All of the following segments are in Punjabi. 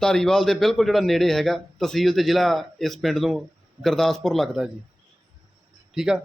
ਧਾਰੀਵਾਲ ਦੇ ਬਿਲਕੁਲ ਜਿਹੜਾ ਨੇੜੇ ਹੈਗਾ, ਤਹਿਸੀਲ ਤੇ ਜ਼ਿਲ੍ਹਾ ਇਸ ਪਿੰਡ ਨੂੰ ਗੁਰਦਾਸਪੁਰ ਲੱਗਦਾ ਜੀ। ਠੀਕ ਆ?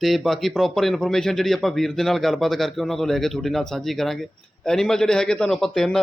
ਤੇ ਬਾਕੀ ਪ੍ਰੋਪਰ ਇਨਫੋਰਮੇਸ਼ਨ ਜਿਹੜੀ ਆਪਾਂ ਵੀਰ ਦੇ ਨਾਲ ਗੱਲਬਾਤ ਕਰਕੇ ਉਹਨਾਂ ਤੋਂ ਲੈ ਕੇ ਤੁਹਾਡੇ ਨਾਲ ਸਾਂਝੀ ਕਰਾਂਗੇ। ਐਨੀਮਲ ਜਿਹੜੇ ਹੈਗੇ ਤੁਹਾਨੂੰ ਆਪਾਂ ਤਿੰਨ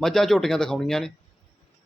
ਮੱਝਾਂ ਝੋਟੀਆਂ ਦਿਖਾਉਣੀਆਂ ਨੇ।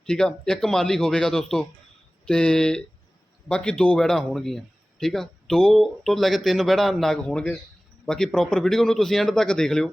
ਠੀਕ ਆ? ਇੱਕ ਮਾਲੀ ਹੋਵੇਗਾ ਦੋਸਤੋ, ਤੇ ਬਾਕੀ ਦੋ ਵੈੜਾਂ ਹੋਣਗੀਆਂ। ਠੀਕ ਆ? ਦੋ ਤੋਂ ਲੈ ਕੇ ਤਿੰਨ ਵੈੜਾਂ ਨਾਗ ਹੋਣਗੇ। ਬਾਕੀ ਪ੍ਰੋਪਰ ਵੀਡੀਓ ਨੂੰ ਤੁਸੀਂ ਐਂਡ ਤੱਕ ਦੇਖ ਲਿਓ।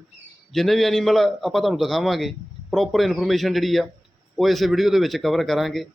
ਜਿੰਨੇ ਵੀ ਐਨੀਮਲ ਆਪਾਂ ਤੁਹਾਨੂੰ ਦਿਖਾਵਾਂਗੇ ਪ੍ਰੋਪਰ ਇਨਫੋਰਮੇਸ਼ਨ ਜਿਹੜੀ ਆ ਉਹ ਇਸ ਵੀਡੀਓ ਦੇ ਵਿੱਚ ਕਵਰ ਕਰਾਂਗੇ।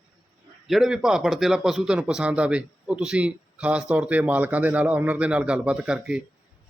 ਜਿਹੜੇ ਵੀ ਭਾਅ ਪੜਤੇ ਵਾਲਾ ਪਸ਼ੂ ਤੁਹਾਨੂੰ ਪਸੰਦ ਆਵੇ ਉਹ ਤੁਸੀਂ ਖਾਸ ਤੌਰ ਤੇ ਮਾਲਕਾਂ ਦੇ ਨਾਲ ਓਨਰ ਦੇ ਨਾਲ ਗੱਲਬਾਤ ਕਰਕੇ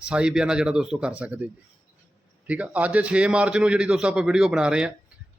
ਸਾਈ ਬਿਆਨਾ ਜਿਹੜਾ ਦੋਸਤੋ ਕਰ ਸਕਦੇ ਜੀ। ਠੀਕ ਆ? ਅੱਜ 6 ਮਾਰਚ ਨੂੰ ਜਿਹੜੀ ਦੋਸਤੋ ਆਪਾਂ ਵੀਡੀਓ ਬਣਾ ਰਹੇ ਆ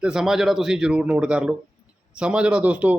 ਤੇ ਸਮਾਂ ਜਿਹੜਾ ਤੁਸੀਂ ਜ਼ਰੂਰ ਨੋਟ ਕਰ ਲਓ। ਸਮਾਂ ਜਿਹੜਾ ਦੋਸਤੋ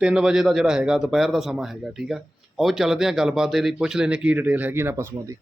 3 ਵਜੇ ਦਾ ਜਿਹੜਾ ਹੈਗਾ ਦੁਪਹਿਰ ਦਾ ਸਮਾਂ ਹੈਗਾ ਠੀਕ ਆ? ਆਓ ਚੱਲਦੇ ਆ ਗੱਲਬਾਤ ਦੇ ਲਈ ਪੁੱਛ ਲੈਨੇ ਕੀ ਡਿਟੇਲ ਹੈਗੀ ਇਹਨਾਂ ਪਸ਼ੂਆਂ ਦੀ।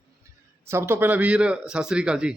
ਸਭ ਤੋਂ ਪਹਿਲਾਂ ਵੀਰ ਸਤਿ ਸ੍ਰੀ ਅਕਾਲ ਜੀ।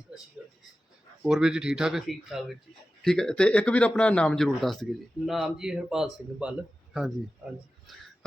ਹੋਰ ਵੀਰ ਜੀ ਠੀਕ ਠਾਕ? ਠੀਕ ਠਾਕ ਵੀਰ ਜੀ। ਠੀਕ ਹੈ ਤੇ ਇੱਕ ਵੀਰ ਆਪਣਾ ਨਾਮ ਜ਼ਰੂਰ ਦੱਸ ਦਿਓ ਜੀ। ਨਾਮ ਜੀ ਹਰਪਾਲ ਸਿੰਘ ਬੱਲ। ਹਾਂਜੀ। ਹਾਂਜੀ।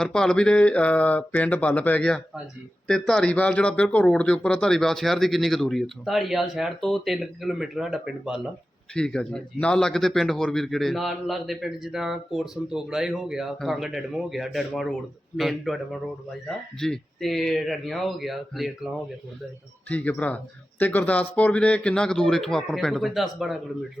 ਹਰਪਾਲ ਵੀਰੇ ਅਹ, ਪਿੰਡ ਬੱਲ ਪੈ ਗਿਆ। ਹਾਂਜੀ। ਤੇ ਧਾਰੀਵਾਲ ਜਿਹੜਾ ਬਿਲਕੁਲ ਰੋਡ ਦੇ ਉੱਪਰ ਆ ਧਾਰੀਵਾਲ ਸ਼ਹਿਰ ਦੀ ਕਿੰਨੀ ਕੁ ਦੂਰੀ ਇੱਥੋਂ? ਧਾਰੀਵਾਲ ਸ਼ਹਿਰ ਤੋਂ 3 ਕਿਲੋਮੀਟਰ ਸਾਡਾ ਪਿੰਡ ਬੱਲ। ਆ ਠੀਕ ਆ ਜੀ। ਹਾਂਜੀ। ਨਾਲ ਲੱਗਦੇ ਪਿੰਡ ਹੋਰ ਵੀਰ ਕਿਹੜੇ ਨਾਲ ਲੱਗਦੇ ਪਿੰਡ ਜਿੱਦਾਂ ਕੋਟ ਸੰਤੋਖੜਾ ਹੀ ਹੋ। ਗਿਆ ਕੰਗ ਡੜਮਾ ਹੋ ਗਿਆ Darma road main Darma road ਵੱਜਦਾ ਜੀ। ਤੇ ਰਣੀਆਂ ਹੋ ਗਿਆ ਕਲੇਰ ਕਲਾਂ ਹੋ ਗਿਆ ਥੋੜਾ ਜਿਹਾ ਠੀਕ ਹੈ ਭਰਾ। ਤੇ ਗੁਰਦਾਸਪੁਰ ਵੀਰੇ ਕਿੰਨਾ ਕੁ ਦੂਰ ਇੱਥੋਂ ਆਪਣਾ ਪਿੰਡ ਕੋਈ ਤੋਂ? 10 12 ਕਿਲੋਮੀਟਰ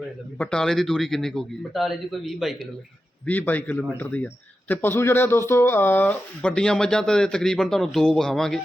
ਹੋਏਗਾ ਵੀ। ਬਟਾਲੇ ਦੀ ਦੂਰੀ ਕਿੰਨੀ ਕੁ ਹੋਗੀ ਬਟਾਲੇ ਦੀ ਕੋਈ 20 22 ਕਿਲੋਮੀਟਰ। 20 22 ਕਿਲੋਮੀਟਰ ਦੀ ਆ। ਤੇ ਪਸ਼ੂ ਜਿਹੜੇ ਆ ਦੋਸਤੋ ਅਹ, ਵੱਡੀਆਂ ਮੱਝਾਂ ਤੇ ਤਕਰੀਬਨ ਤੁਹਾਨੂੰ ਦੋ ਵਿਖਾਵਾਂਗੇ।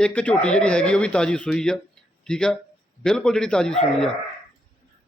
ਇੱਕ ਝੋਟੀ ਜਿਹੜੀ ਹੈਗੀ ਉਹ ਵੀ ਤਾਜੀ ਸੂਈ ਆ। ਠੀਕ ਆ? ਬਿਲਕੁਲ ਜਿਹੜੀ ਤਾਜੀ ਸੂਈ ਆ।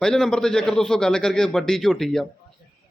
ਪਹਿਲੇ ਨੰਬਰ ਤੇ ਜੇਕਰ ਦੋਸਤੋ ਗੱਲ ਕਰਕੇ ਵੱਡੀ ਝੋਟੀ ਆ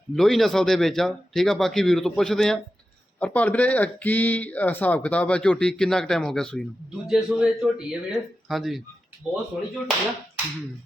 ਲੋਹੀ ਨਸਲ ਦੇ ਵਿੱਚ ਆ ਠੀਕ ਆ ਬਾਕੀ ਵੀਰ ਤੋਂ ਪੁੱਛਦੇ ਆ। ਹਰਪਾਲ ਵੀਰੇ ਕੀ ਹਿਸਾਬ ਕਿਤਾਬ ਆ ਝੋਟੀ ਕਿੰਨਾ ਕੁ ਟਾਈਮ ਹੋ ਗਿਆ ਸੂਈ ਨੂੰ? ਦੂਜੇ ਸੂਏ ਝੋਟੀ ਹੈ ਵੀਰੇ। ਹਾਂਜੀ। ਬਹੁਤ ਸੋਹਣੀ ਝੋਟੀ ਆ। ਹਮ,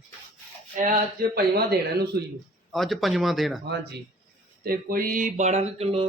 ਇਹ ਅੱਜ ਪੰਜਵਾਂ ਦੇਣਾ ਇਹਨੂੰ ਸੂਈ ਨੂੰ। ਅੱਜ ਪੰਜਵਾਂ ਦਿਨ ਆ। ਹਾਂਜੀ। ਤੇ ਕੋਈ 12 ਕਿਲੋ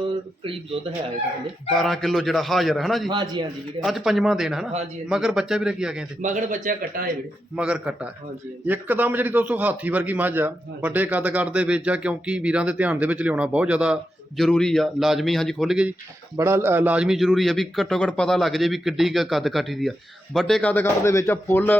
ਕਰੀਬ ਦੁੱਧ ਹੈ ਇਹਦੇ ਥੱਲੇ 12 ਕਿਲੋ ਜਿਹੜਾ ਹਾਜ਼ਰ ਹੈ ਨਾ ਜੀ? ਹਾਂਜੀ ਹਾਂਜੀ ਵੀਰੇ। ਅੱਜ ਪੰਜਵਾਂ ਦਿਨ ਹੈ ਨਾ ਹਾਂਜੀ ਹਾਂਜੀ। ਮਗਰ ਬੱਚਾ ਵੀਰੇ ਕੀ ਆ ਗਏ ਤੇ ਮਗਰ ਬੱਚਾ ਕੱਟਾ ਹੈ ਵੀਰੇ। ਮਗਰ ਕੱਟਾ ਹੈ। ਹਾਂਜੀ ਹਾਂਜੀ। ਇੱਕਦਮ ਜਿਹੜੀ ਦੋਸਤੋ ਹਾਥੀ ਵਰਗੀ ਮੱਝ ਆ ਵੱਡੇ ਕੱਦ ਕੱਦ ਦੇ ਵਿੱਚ ਆ ਕਿਉਂਕਿ ਵੀਰਾਂ ਦੇ ਧਿਆਨ ਦੇ ਵਿੱਚ ਲਿਆਉਣਾ ਬਹੁਤ ਜ਼ਿਆਦਾ ਜ਼ਰੂਰੀ ਆ। ਲਾਜ਼ਮੀ ਹਾਂਜੀ ਖੁੱਲ ਗਏ ਜੀ। ਬੜਾ ਲਾਜ਼ਮੀ ਜ਼ਰੂਰੀ ਆ ਵੀ ਘੱਟੋ ਘੱਟ ਪਤਾ ਲੱਗ ਜੇ ਵੀ ਕਿੱਡੀ ਕੁ ਕੱਦ ਕਾਠੀ ਦੀ ਆ। ਵੱਡੇ ਕੱਦ ਕੱਦ ਦੇ ਵਿੱਚ ਆ ਫੁੱਲ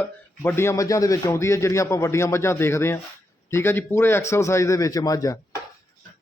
ਵੱਡੀਆਂ ਮੱਝਾਂ ਦੇ ਵਿੱਚ ਆਉਂਦੀ ਹੈ ਜਿਹੜੀਆਂ ਆਪਾਂ ਵੱਡੀਆਂ ਮੱਝਾਂ ਦੇਖਦੇ ਆ। ਠੀਕ ਆ ਜੀ ਪੂਰੇ ਐਕਸਲ ਸਾਈਜ਼ ਦੇ ਵਿੱਚ ਮੱਝ ਆ।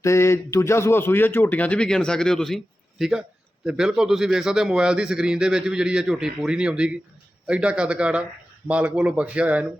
ਤੇ ਦੂਜਾ ਸੂਆ ਸੂਈ ਆ, ਝੋਟੀਆਂ 'ਚ ਵੀ ਗਿਣ ਸਕਦੇ ਹੋ ਤੁਸੀਂ, ਠੀਕ ਆ? ਤੇ ਬਿਲਕੁਲ ਤੁਸੀਂ ਵੇਖ ਸਕਦੇ ਹੋ ਮੋਬਾਈਲ ਦੀ ਸਕਰੀਨ ਦੇ ਵਿੱਚ ਵੀ ਜਿਹੜੀ ਆ ਝੋਟੀ ਪੂਰੀ ਨਹੀਂ ਆਉਂਦੀਗੀ ਐਡਾ ਕੱਦ ਕਾੜ ਆ, ਮਾਲਕ ਵੱਲੋਂ ਬਖਸ਼ਿਆ ਹੋਇਆ ਇਹਨੂੰ।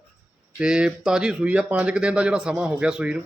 ਤੇ ਤਾਜੀ ਸੂਈ ਆ 5 ਦਿਨ ਦਾ ਜਿਹੜਾ ਸਮਾਂ ਹੋ ਗਿਆ ਸੂਈ ਨੂੰ।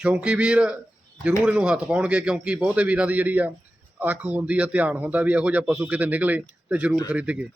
ਸ਼ੌਂਕੀ ਵੀਰ ਜ਼ਰੂਰ ਇਹਨੂੰ ਹੱਥ ਪਾਉਣਗੇ ਕਿਉਂਕਿ ਬਹੁਤੇ ਵੀਰਾਂ ਦੀ ਜਿਹੜੀ ਆ, ਅੱਖ ਹੁੰਦੀ ਆ, ਧਿਆਨ ਹੁੰਦਾ ਵੀ ਇਹੋ ਜਿਹਾ ਪਸ਼ੂ ਕਿਤੇ ਨਿਕਲੇ ਤੇ ਜ਼ਰੂਰ ਖਰੀਦਗੇ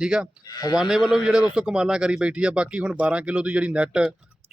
ਠੀਕ ਆ? ਹਵਾਨੇ ਵੱਲੋਂ ਵੀ ਜਿਹੜੇ ਦੋਸਤੋ ਕਮਾਲਾਂ ਕਰੀ ਬੈਠੀ ਆ, ਬਾਕੀ ਹੁਣ 12 ਕਿਲੋ ਦੀ ਜਿਹੜੀ ਨੈਟ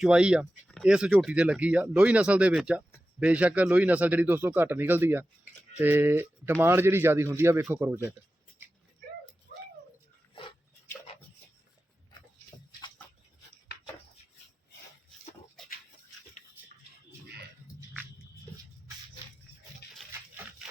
ਚੁਆਈ ਆ, ਇਸ ਝੋਟੀ 'ਤੇ ਲੱਗੀ ਆ, ਲੋਹੀ ਨਸਲ ਦੇ ਵਿੱਚ ਆ। ਬੇਸ਼ੱਕ ਲੋਹੀ ਨਸਲ ਜਿਹੜੀ ਦੋਸਤੋ ਘੱਟ ਨਿਕਲਦੀ ਆ ਤੇ ਡਿਮਾਂਡ ਜਿਹੜੀ ਜ਼ਿਆਦੀ ਹੁੰਦੀ ਆ, ਵੇਖੋ ਕਰੋ ਚੈੱਕ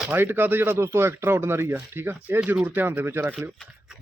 ਹਾਈਟ ਕੱਦ ਜਿਹੜਾ ਦੋਸਤੋ ਐਕਸਟਰਾ ਆਰਡੀਨਰੀ ਆ, ਠੀਕ ਆ? ਇਹ ਜ਼ਰੂਰ ਧਿਆਨ ਦੇ ਵਿੱਚ ਰੱਖ ਲਿਓ।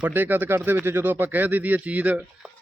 ਵੱਡੇ ਕੱਦ ਕੱਦ ਦੇ ਵਿੱਚ ਜਦੋਂ ਆਪਾਂ ਕਹਿ ਦਈਦੀ ਚੀਜ਼,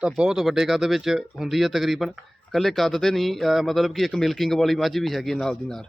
ਤਾਂ ਬਹੁਤ ਵੱਡੇ ਕੱਦ ਵਿੱਚ ਹੁੰਦੀ ਹੈ ਤਕਰੀਬਨ। ਕੱਲੇ ਕੱਦ ਤੇ ਨਹੀਂ, ਅਹ, ਮਤਲਬ ਕਿ ਇੱਕ ਮਿਲਕਿੰਗ ਵਾਲੀ ਮੱਝ ਵੀ ਹੈਗੀ ਨਾਲ ਦੀ ਨਾਲ।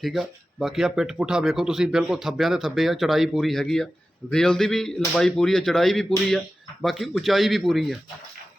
ਠੀਕ ਆ? ਬਾਕੀ ਆ ਪਿੱਠ ਪੁੱਠਾ ਵੇਖੋ ਤੁਸੀਂ, ਬਿਲਕੁਲ ਥੱਬਿਆਂ ਦੇ ਥੱਬੇ ਆ, ਚੜਾਈ ਪੂਰੀ ਹੈਗੀ ਆ। ਵੇਲ ਦੀ ਵੀ ਲੰਬਾਈ ਪੂਰੀ ਆ, ਚੜਾਈ ਵੀ ਪੂਰੀ ਆ, ਬਾਕੀ ਉਚਾਈ ਵੀ ਪੂਰੀ ਆ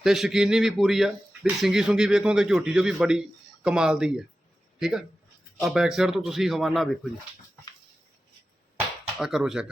ਤੇ ਸ਼ਕੀਨੀ ਵੀ ਪੂਰੀ ਆ। ਵੀ ਸਿੰਗੀ ਸੁੰਗੀ ਵੇਖੋਗੇ, ਝੋਟੀ ਜੋ ਵੀ ਬੜੀ ਕਮਾਲ ਦੀ ਹੈ ਠੀਕ ਆ? ਆ ਬੈਕ ਸਾਈਡ ਤੋਂ ਤੁਸੀਂ ਹਵਾਨਾ ਵੇਖੋ ਜੀ। ਆ ਕਰੋ ਚੈੱਕ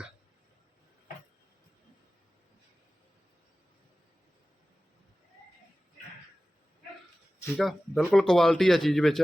ਠੀਕ ਆ? ਬਿਲਕੁਲ ਕੁਆਲਿਟੀ ਆ ਚੀਜ਼ ਵਿੱਚ।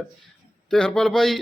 ਤੇ ਹਰਪਾਲ ਭਾਈ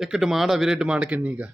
ਇੱਕ ਡਿਮਾਂਡ ਆ ਵੀਰੇ ਡਿਮਾਂਡ ਕਿੰਨੀ ਗਾ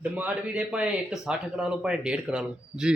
ਡਿਮਾਂਡ ਵੀਰੇ ਭਾਵੇਂ ਇੱਕ 60 ਕਰਾ ਲਓ ਭਾਵੇਂ 1.5 ਕਰਾ ਲਓ। ਜੀ।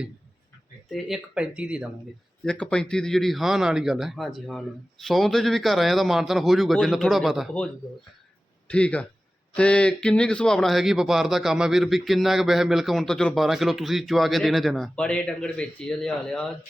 ਤੇ ਇੱਕ 35 ਦੀ ਦਵਾਂਗੇ। ਇੱਕ 35 ਦੀ ਜਿਹੜੀ ਹਾਂ ਨਾਲ ਵਾਲੀ ਗੱਲ ਹੈ। ਹਾਂਜੀ ਹਾਂ ਨਾ। 100 ਤੇ ਵੀ ਘਰ ਆਇਆ ਤਾਂ ਮਾਨਤਨ ਹੋ ਜਾਊਗਾ ਹੋ ਜਿੰਨਾ ਥੋੜਾ ਪਤਾ ਹੋ ਜਾਊਗਾ। ਠੀਕ ਆ। ਤੇ ਕਿੰਨੀ ਕੁ ਸੁਭਾਵਨਾ ਹੈਗੀ ਵਪਾਰ ਦਾ ਕੰਮ ਆ ਵੀਰ? ਵੀ ਕਿੰਨਾ ਕੁ ਵੈਸੇ ਮਿਲਕ ਹੁਣ ਤਾਂ? ਚਲੋ 12 ਕਿਲੋ ਤੁਸੀਂ ਚੁਆ ਕੇ ਦੇਣੇ ਦੇਣਾ। ਬੜੇ ਡੰਗਰ ਵੇਚੇ ਆ, ਲਿਆ ਲਿਆ।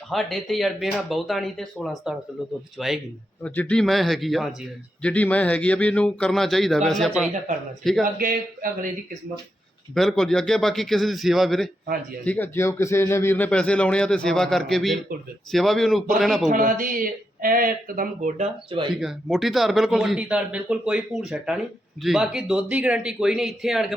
ਸਾਡੇ ਤਜਰਬੇ ਨਾਲ ਬਹੁਤਾ ਨਹੀਂ ਤੇ 16 17 ਕਿਲੋ ਦੁੱਧ ਚਵਾਏਗੀ ਜਿੱਡੀ ਮੈਂ ਹੈਗੀ ਆ ਹਾਂਜੀ ਹਾਂਜੀ। ਜਿੱਡੀ ਮੈਂ ਹੈਗੀ ਆ ਵੀ ਇਹਨੂੰ ਕਰਨਾ ਚਾਹੀਦਾ ਵੈਸੇ ਕਰਨਾ ਆਪਾਂ। ਚਾਹੀਦਾ ਕਰਨਾ ਠੀਕ ਆ। ਚਾਹੀਦਾ। ਅੱਗੇ ਅਗਲੇ ਦੀ ਕਿਸਮਤ। ਬਿਲਕੁਲ ਜੀ ਅੱਗੇ ਬਾਕੀ ਕਿਸੇ ਦੀ ਸੇਵਾ ਵੀਰੇ। ਹਾਂਜੀ ਹਾਂਜੀ। ਠੀਕ ਆ ਜੇ ਉਹ ਕਿਸੇ ਨੇ ਵੀਰ ਨੇ ਪੈਸੇ ਲਾਉਣੇ ਆ ਤੇ ਸੇਵਾ ਕਰਕੇ ਵੀ ਬਿਲਕੁਲ ਬਿਲਕੁਲ। ਸੇਵਾ ਵੀ ਉਹਨੂੰ ਉੱਪਰ ਰਹਿਣਾ ਬਾਕੀ ਪਊਗਾ। ਥਣਾ ਦੀ ਇਹ ਇੱਕਦਮ ਗੋਡਾ ਚਵਾਈ। ਠੀਕ ਹੈ। ਮੋਟੀ ਧਾਰ ਬਿਲਕੁਲ ਜੀ। ਮੋਟੀ ਤਾਰ ਬਿਲਕੁਲ ਕੋਈ ਭੂਰ ਛੱਟਾ ਨਹੀਂ। ਜੀ। ਬਾਕੀ ਦੁੱਧ ਦੀ ਗਾਰੰਟੀ ਕੋਈ ਨਹੀਂ। ਇੱਥੇ ਆਣ ਕੇ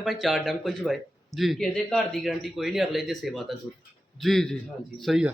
ਭਾਈ ਚਾਰ ਡੰਗ ਕੋਈ ਚਵਾਏ। ਜੀ। ਕਿਸੇ ਘਰ ਦੀ ਗਾਰੰਟੀ ਕੋਈ ਨਹੀਂ। ਅਗਲੇ ਦੀ ਸੇਵਾ ਦਾ ਦੁੱਧ। ਜੀ ਜੀ। ਹਾਂਜੀ। ਸਹੀ ਆ।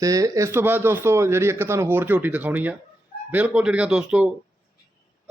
ਤੇ ਇਸ ਤੋਂ ਬਾਅਦ ਦੋਸਤੋ ਜਿਹੜੀ ਇੱਕ ਤੁਹਾਨੂੰ ਹੋਰ ਝੋਟੀ ਦਿਖਾਉਣੀ ਆ। ਬਿਲਕੁਲ ਜਿਹੜੀਆਂ ਦੋਸਤੋ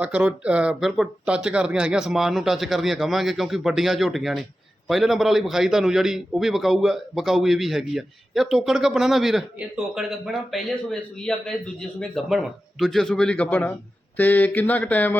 ਆ ਕਰੋ ਅ, ਬਿਲਕੁਲ ਟੱਚ ਕਰਦੀਆਂ ਹੈਗੀਆਂ। ਸਮਾਨ ਨੂੰ ਟੱਚ ਕਰਦੀਆਂ ਕਵਾਂਗੇ ਕਿਉਂਕਿ ਵੱਡੀਆਂ ਝੋਟੀਆਂ ਨੇ। ਪਹਿਲੇ ਨੰਬਰ ਵਾਲੀ ਵਿਖਾਈ ਤੁਹਾਨੂੰ ਜਿਹੜੀ ਉਹ ਵੀ ਵਿਕਾਊਗਾ ਵਿਕਾਊ ਇਹ ਵੀ ਹੈਗੀ ਆ। ਇਹ ਤੋਕੜ ਕੱਪਣਾ ਨਾ ਵੀਰ। ਇਹ ਤੋਕੜ ਗੱਬਣਾ ਪਹਿਲੇ ਸੂਬੇ ਸੂਈ ਆ ਗਏ ਦੂਜੇ ਸੂਬੇ ਗੱਬਣ ਵਾ। ਦੂਜੇ ਸੂਬੇ ਲਈ ਗੱਬਣ ਆ। ਤੇ ਕਿੰਨਾ ਕੁ ਟਾਈਮ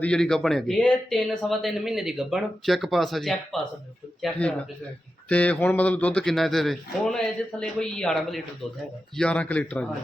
ਦੀ ਜਿਹੜੀ ਗੱਬਣ ਹੈਗੀ? ਇਹ ਤਿੰਨ ਸਵਾ ਤਿੰਨ ਮਹੀਨੇ ਦੀ ਗੱਬਣ। ਚੈੱਕ ਪਾਸ ਆ ਜੀ। ਚੈੱਕ ਪਾਸ ਬਿਲਕੁਲ ਚੈੱਕ। ਕਰਾ। ਤੇ ਹੁਣ ਮਤਲਬ ਦੁੱਧ ਕਿੰਨਾ ਇਹਦੇ ਦੇ ਹੁਣ ਇਹਦੇ ਥੱਲੇ ਕੋਈ 11 ਕੁ ਲੀਟਰ ਦੁੱਧ ਹੈਗਾ। 11 ਕੁ ਲੀਟਰ ਆ ਜੀ।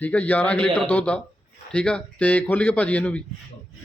ਠੀਕ ਹੈ 11 ਕੁ ਲੀਟਰ ਦੁੱਧ ਆ। ਠੀਕ ਆ? ਤੇ ਖੋਲ ਕੇ ਭਾਜੀ ਇਹਨੂੰ ਵੀ।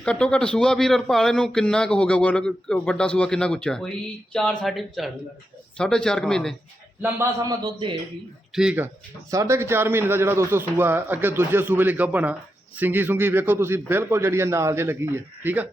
ਘੱਟੋ ਘੱਟ ਸੂਆ ਵੀਰ ਰਪਾਲੇ ਨੂੰ ਕਿੰਨਾ ਕੁ ਹੋ ਗਿਆ ਹੋਊਗਾ? ਵੱਡਾ ਸੂਆ ਕਿੰਨਾ ਕੁ ਉੱਚਾ ਹੈ? ਕੋਈ 4 4.5 ਮਹੀਨੇ ਸਾਢੇ ਚਾਰ ਕੁ ਮਹੀਨੇ। ਲੰਬਾ ਸਮਾਂ ਦੁੱਧ ਦੇਗੀ ਠੀਕ ਆ। ਸਾਢੇ ਕੁ ਚਾਰ ਮਹੀਨੇ ਦਾ ਜਿਹੜਾ ਦੋਸਤੋ ਸੂਆ ਹੈ ਅੱਗੇ ਦੂਜੇ ਸੂਬੇ ਲਈ ਗੱਭਣ ਸਿੰਗੀ ਸੁੰਗੀ ਵੇਖੋ ਤੁਸੀਂ ਬਿਲਕੁਲ ਜਿਹੜੀ ਨਾਲ ਦੇ ਲੱਗੀ ਹੈ। ਠੀਕ ਆ?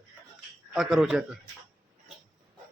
ਆ ਕਰੋ ਚੈੱਕ।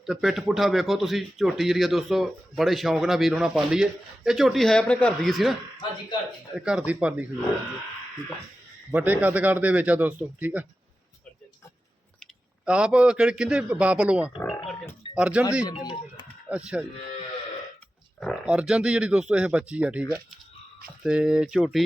ਤੇ ਪਿੱਠ ਪੁੱਠਾ ਵੇਖੋ ਤੁਸੀਂ ਝੋਟੀ ਜਿਹੜੀ ਆ ਦੋਸਤੋ ਬੜੇ ਸ਼ੌਂਕ ਨਾਲ ਵੀਰ ਹੋਣਾ ਪਾਲੀ ਏ। ਇਹ ਝੋਟੀ ਹੈ ਆਪਣੇ ਘਰ ਦੀ ਹੀ ਸੀ ਨਾ? ਹਾਂਜੀ ਘਰ ਦੀ। ਇਹ ਘਰ ਦੀ ਪਾਲੀ ਹੋਈ ਹੈ। ਠੀਕ ਆ? ਵੱਡੇ ਕੱਦ ਕਾਠ ਦੇ ਵਿੱਚ ਆ ਦੋਸਤੋ ਠੀਕ ਆ? ਆਪ ਕਿਹੜੇ ਕਿੰਦੇ ਬਾਪ ਲੋ ਆ? ਅਰਜਨ। ਦੀ? ਅੱਛਾ ਜੀ। ਅਰਜਨ ਦੀ ਜਿਹੜੀ ਦੋਸਤੋ ਇਹ ਬੱਚੀ ਆ ਠੀਕ ਆ? ਤੇ ਝੋਟੀ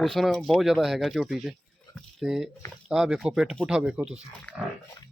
ਹੁਸਨ ਬਹੁਤ ਜ਼ਿਆਦਾ ਹੈਗਾ ਝੋਟੀ 'ਚ ਤੇ ਆਹ ਵੇਖੋ ਪਿੱਠ ਪੁੱਠਾ ਵੇਖੋ ਤੁਸੀਂ।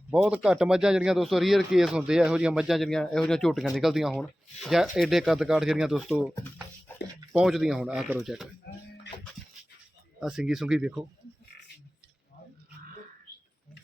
ਬਹੁਤ ਘੱਟ ਮੱਝਾਂ ਜਿਹੜੀਆਂ ਦੋਸਤੋ ਰੀਅਰ ਕੇਸ ਹੁੰਦੇ ਆ ਇਹੋ ਜਿਹੀਆਂ ਮੱਝਾਂ ਜਿਹੜੀਆਂ ਇਹੋ ਜਿਹੀਆਂ ਝੋਟੀਆਂ ਨਿਕਲਦੀਆਂ ਹੋਣ ਜਾਂ ਐਡੇ ਕੱਦ ਕਾਠ ਜਿਹੜੀਆਂ ਦੋਸਤੋ ਪਹੁੰਚਦੀਆਂ ਹੋਣ ਆ ਕਰੋ ਚੈੱਕ ਆ ਸਿੰਗੀ ਸੁੰਗੀ ਵੇਖੋ।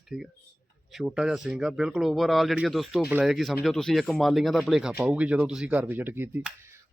ਠੀਕ ਹੈ। ਛੋਟਾ ਜਿਹਾ ਸਿੰਗ ਆ, ਬਿਲਕੁਲ ਓਵਰਆਲ ਜਿਹੜੀ ਆ ਦੋਸਤੋ ਬਲੈਕ ਹੀ ਸਮਝੋ ਤੁਸੀਂ, ਇੱਕ ਮਾਲੀਆਂ ਦਾ ਭਲੇਖਾ ਪਾਊਗੀ ਜਦੋਂ ਤੁਸੀਂ ਘਰ ਵਿਜ਼ਿਟ ਕੀਤੀ।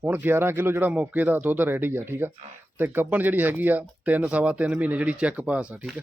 ਹੁਣ 11 ਕਿਲੋ ਜਿਹੜਾ ਮੌਕੇ ਦਾ ਦੁੱਧ ਰੈਡੀ ਆ, ਠੀਕ ਆ। ਤੇ ਗੱਬਣ ਜਿਹੜੀ ਹੈਗੀ ਆ, ਤਿੰਨ, ਸਵਾ ਤਿੰਨ ਮਹੀਨੇ ਜਿਹੜੀ ਚੈੱਕ ਪਾਸ ਆ, ਠੀਕ ਆ।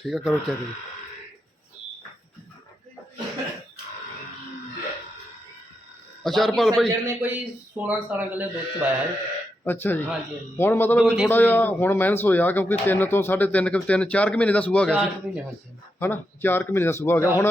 ਠੀਕ ਆ ਕਰੋ ਚੈੱਕ ਜੀ। ਅੱਛਾ ਹਰਪਾਲ ਭਾਈ। ਸੱਜਣ ਨੇ ਕੋਈ 16 17 ਕਿਲੋ ਦੁੱਧ ਚਵਾਇਆ ਹੈ। ਅੱਛਾ ਜੀ। ਹਾਂਜੀ ਹਾਂਜੀ। ਹੁਣ ਮਤਲਬ ਥੋੜਾ ਜਿਹਾ ਹੁਣ ਮਾਈਨਸ ਹੋਇਆ ਕਿਉਂਕਿ 3 ਤੋਂ 3.5 ਕਿ 3 4 ਮਹੀਨੇ ਦਾ ਸੂਆ ਹੋ ਗਿਆ ਸੀ। ਕੁ ਮਹੀਨੇ ਹਾਂਜੀ। ਹਨਾ? 4 ਮਹੀਨੇ ਦਾ ਸੂਆ ਹੋ ਗਿਆ। ਹੁਣ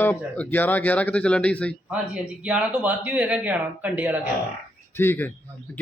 11 11 ਕਿਤੇ ਚੱਲਣ ਦੀ ਸਹੀ? ਹਾਂਜੀ ਹਾਂਜੀ। 11 ਤੋਂ ਵੱਧ ਹੀ ਹੋਏਗਾ 11 ਕੰਡੇ ਵਾਲਾ 11 ਠੀਕ ਹੈ।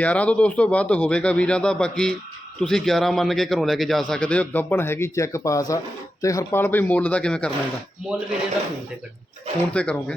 11 ਤੋਂ ਦੋਸਤੋ ਵੱਧ ਹੋਵੇਗਾ ਵੀਰਾਂ ਦਾ ਬਾਕੀ ਤੁਸੀਂ 11 ਮੰਨ ਕੇ ਘਰੋਂ ਲੈ ਕੇ ਜਾ ਸਕਦੇ ਹੋ। ਗੱਬਣ ਹੈਗੀ ਚੈੱਕ ਪਾਸ ਆ। ਤੇ ਹਰਪਾਲ ਭਾਈ ਮੁੱਲ ਦਾ ਕਿਵੇਂ ਕਰਨਾ ਇਹਦਾ? ਮੁੱਲ ਵੀਰੇ ਦਾ ਫੋਨ ਤੇ ਕੱਢ ਫੋਨ ਤੇ ਕਰੋਗੇ।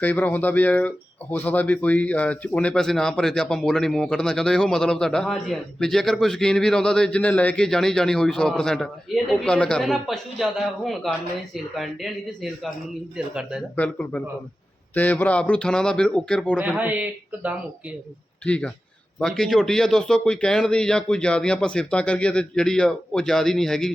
ਕਈ ਵਾਰ ਹੁੰਦਾ ਵੀ ਇਹ ਹੋ ਸਕਦਾ ਵੀ ਕੋਈ ਉਹਨੇ ਪੈਸੇ ਨਾ ਭਰੇ ਤੇ ਆਪਾਂ ਮੁੱਲ ਨਹੀਂ ਮੂੰਹ ਕੱਢਣਾ ਚਾਹੁੰਦੇ। ਇਹੋ ਮਤਲਬ ਤੁਹਾਡਾ। ਹਾਂਜੀ ਹਾਂਜੀ। ਵੀ ਜੇਕਰ ਕੋਈ ਸ਼ਕੀਨ ਵੀਰ ਆਉਂਦਾ ਤੇ ਜਿਹਨੇ ਲੈ ਕੇ ਜਾਣੀ ਜਾਣੀ ਹੋਈ 100% ਇਹ ਤੇ ਉਹ ਗੱਲ ਕਰ ਲਓ। ਪਸ਼ੂ ਜ਼ਿਆਦਾ ਹੋਣ ਕਾਰਨ ਇਹ ਸੇਲ ਕਰਨ ਦੇ ਨਹੀਂ ਤੇ ਸੇਲ ਕਰਨ ਨੂੰ ਨਹੀਂ ਦਿਲ ਕਰਦਾ ਇਹਦਾ। ਬਿਲਕੁਲ ਬਿਲਕੁਲ। ਤੇ ਭਰਾ ਭਰੂ ਥਣਾ ਦਾ ਵੀਰ ਓਕੇ ਰਿਪੋਰਟ ਮੈਂ ਬਿਲਕੁਲ ਇੱਕਦਮ ਓਕੇ ਠੀਕ ਆ। ਬਾਕੀ ਝੋਟੀ ਆ ਦੋਸਤੋ ਕੋਈ ਕਹਿਣ ਦੀ ਜਾਂ ਕੋਈ ਜ਼ਿਆਦੀਆਂ ਆਪਾਂ ਸਿਫਤਾਂ ਕਰੀਏ ਤੇ ਜਿਹੜੀ ਆ ਉਹ ਜ਼ਿਆਦੀ ਨਹੀਂ ਹੈਗੀ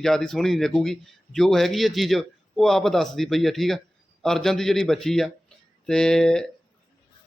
ਜ਼ਿਆਦੀ ਸੋਹਣੀ ਨਹੀਂ ਲੱਗੂਗੀ। ਜੋ ਹੈਗੀ ਆ ਚੀਜ਼ ਉਹ ਆਪ ਦੱਸਦੀ ਪਈ ਆ ਠੀਕ ਆ। ਅਰਜਨ ਦੀ ਜਿਹੜੀ ਬੱਚੀ ਆ ਤੇ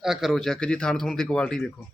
ਆ ਕਰੋ ਚੈੱਕ ਜੀ ਥਣ ਥੁਣ ਦੀ ਕੁਆਲਿਟੀ ਵੇਖੋ।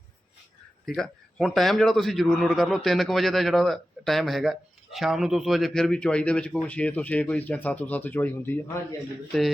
ਠੀਕ ਆ। ਹੁਣ ਟਾਈਮ ਜਿਹੜਾ ਤੁਸੀਂ ਜ਼ਰੂਰ ਨੋਟ ਕਰ ਲਓ 3 ਵਜੇ ਦਾ ਜਿਹੜਾ ਟਾਈਮ ਹੈਗਾ। ਸ਼ਾਮ ਨੂੰ 200 ਵਜੇ ਫਿਰ ਵੀ ਚੁਆਈ ਦੇ ਵਿੱਚ ਕੋਈ 6 ਤੋਂ 6 ਕੋਈ ਜਾਂ 7 ਤੋਂ 7 ਚੁਆਈ ਹੁੰਦੀ ਆ। ਹਾਂਜੀ ਹਾਂਜੀ। ਤੇ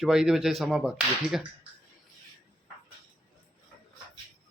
ਚੁਬਾਈ ਦੇ ਵਿੱਚ ਇਹ ਸਮਾਂ ਬਾਕੀ ਹੈ ਠੀਕ ਹੈ।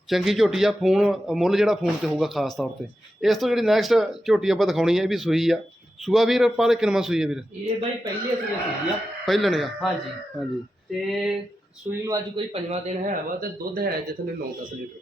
ਚੰਗੀ ਝੋਟੀ ਆ ਫੋਨ ਮੁੱਲ ਜਿਹੜਾ ਫੋਨ ਤੇ ਹੋਊਗਾ ਖਾਸ ਤੌਰ ਤੇ। ਇਸ ਤੋਂ ਜਿਹੜੀ ਨੈਕਸਟ ਝੋਟੀ ਆਪਾਂ ਦਿਖਾਉਣੀ ਹੈ ਇਹ ਵੀ ਸੂਈ ਆ। ਸੂਆ ਵੀਰ ਪਾਲੇ ਕਿੰਨਵਾਂ ਸੂਈ ਹੈ ਵੀਰ? ਇਹ ਬਾਈ ਪਹਿਲੇ ਸੂਏ ਸੂਈ ਆ। ਪਹਿਲਣ ਆ। ਹਾਂਜੀ। ਹਾਂਜੀ। ਤੇ ਸੂਈ ਨੂੰ ਅੱਜ ਕੋਈ ਪੰਜਵਾਂ ਦਿਨ ਹੈ ਵਾ ਤੇ ਦੁੱਧ ਹੈ ਜਿੱਥੇ 9-10 ਲੀਟਰ।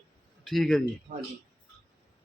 ਠੀਕ ਹੈ ਜੀ। ਹਾਂਜੀ।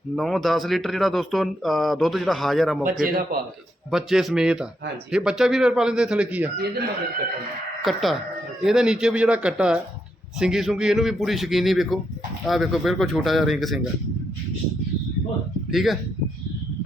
9-10 ਲੀਟਰ ਜਿਹੜਾ ਦੋਸਤੋ ਦੁੱਧ ਜਿਹੜਾ ਹਾਜ਼ਰ ਆ ਮੌਕੇ ਬੱਚੇ ਦਾ ਪਾ ਕੇ। ਬੱਚੇ ਸਮੇਤ ਆ। ਹਾਂਜੀ। ਇਹ ਬੱਚਾ ਵੀਰ ਪਾਲੇ ਦੇ ਥੱਲੇ ਕੀ ਆ? ਇਹਦੇ ਮਗਰ ਕੱਟਣਾ। ਕੱਟਾ ਇਹਦੇ ਨੀਚੇ ਵੀ ਜਿਹੜਾ ਕੱਟਾ ਹੈ ਸਿੰਗੀ ਸੁੰਗੀ ਇਹਨੂੰ ਵੀ ਪੂਰੀ ਸ਼ਕੀਨੀ ਵੇਖੋ। ਆਹ ਵੇਖੋ ਬਿਲਕੁਲ ਛੋਟਾ ਜਿਹਾ ਰਿੰਗ ਆ ਠੀਕ ਹੈ?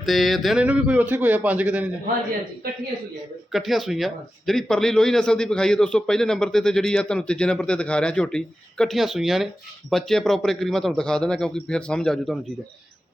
ਤੇ ਦਿਨ ਇਹਨੂੰ ਵੀ ਕੋਈ ਉੱਥੇ ਕੋਈ ਆ ਪੰਜ ਕੁ ਦਿਨ ਹਾਂਜੀ ਹਾਂਜੀ ਇਕੱਠੀਆਂ ਸੂਈਆਂ ਇਕੱਠੀਆਂ ਸੂਈਆਂ। ਜਿਹੜੀ ਪਰਲੀ ਲੋਹੀ ਨਸਲ ਦੀ ਵਿਖਾਈ ਹੈ ਦੋਸਤੋ ਪਹਿਲੇ ਨੰਬਰ ਤੇ ਤੇ ਜਿਹੜੀ ਆ ਤੁਹਾਨੂੰ ਤੀਜੇ ਨੰਬਰ ਤੇ ਦਿਖਾ ਰਿਹਾ ਝੋਟੀ ਇਕੱਠੀਆਂ ਸੂਈਆਂ ਨੇ। ਬੱਚੇ ਪ੍ਰੋਪਰ ਇੱਕ ਵਾਰੀ ਮੈਂ ਤੁਹਾਨੂੰ ਦਿਖਾ ਦੇਣਾ ਕਿਉਂਕਿ ਫਿਰ ਸਮਝ ਆ ਜੂ ਤੁਹਾਨੂੰ ਚੀਜ਼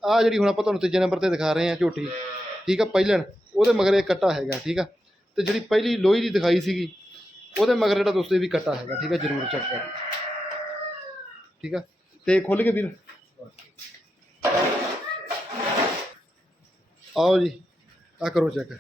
ਆ ਜਿਹੜੀ ਹੁਣ ਆਪਾਂ ਤੁਹਾਨੂੰ ਤੀਜੇ ਨੰਬਰ ਤੇ ਦਿਖਾ ਰਹੇ ਹਾਂ ਝੋਟੀ ਠੀਕ ਆ ਪਹਿਲਣ ਉਹਦੇ ਮਗਰ ਇਹ ਕੱਟਾ ਹੈਗਾ ਠੀਕ ਆ। ਤੇ ਜਿਹੜੀ ਪਹਿਲੀ ਲੋਹੀ ਦੀ ਦਿਖਾਈ ਸੀਗੀ ਉਹਦੇ ਮਗਰ ਜਿਹੜਾ ਦੋਸਤੋ ਇਹ ਵੀ ਕੱਟਾ ਹੈਗਾ, ਠੀਕ ਹੈ, ਜਰੂਰ ਚੈੱਕ ਕਰੋ। ਠੀਕ ਆ ਤੇ ਖੁੱਲ ਕੇ ਵੀਰ। ਆਓ ਜੀ ਆ ਕਰੋ ਚੈੱਕ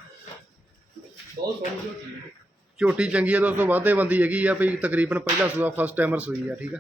ਬਹੁਤ ਸੋਹਣੀ ਝੋਟੀ ਹੈ ਝੋਟੀ ਚੰਗੀ ਹੈ ਦੋਸਤੋ, ਵਾਧੇ ਬੰਦੀ ਹੈਗੀ ਆ ਵੀ ਤਕਰੀਬਨ ਪਹਿਲਾ ਸੂਆ ਫਸਟ ਟਾਈਮਰ ਸੂਈ ਆ, ਠੀਕ ਆ।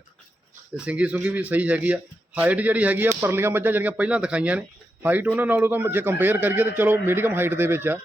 ਤੇ ਸਿੰਗੀ ਸੁੰਗੀ ਵੀ ਸਹੀ ਹੈਗੀ ਆ। ਹਾਈਟ ਜਿਹੜੀ ਹੈਗੀ ਆ, ਪਰਲੀਆਂ ਮੱਝਾਂ ਜਿਹੜੀਆਂ ਪਹਿਲਾਂ ਦਿਖਾਈਆਂ ਨੇ। ਹਾਈਟ ਉਹਨਾਂ ਨਾਲੋਂ ਤਾਂ ਜੇ ਕੰਪੇਅਰ ਕਰੀਏ ਤਾਂ ਚਲੋ ਮੀਡੀਅਮ ਹਾਈਟ ਦੇ ਵਿੱਚ ਆ।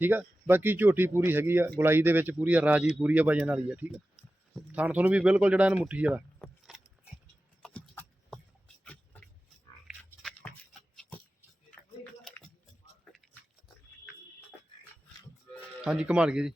ਠੀਕ ਆ? ਬਾਕੀ ਝੋਟੀ ਪੂਰੀ ਹੈਗੀ ਆ, ਗੁਲਾਈ ਦੇ ਵਿੱਚ ਪੂਰੀ ਆ, ਰਾਜੀ ਪੂਰੀ ਆ, ਵਜਨ ਵਾਲੀ ਆ, ਠੀਕ ਆ? ਥਾਣ ਤੁਹਾਨੂੰ ਵੀ ਬਿਲਕੁਲ ਜਿਹੜਾ ਇਹਨੂੰ ਮੁੱਠੀ ਵਾਲਾ। ਹਾਂਜੀ ਕਮਾਲ ਗਿਆ ਜੀ।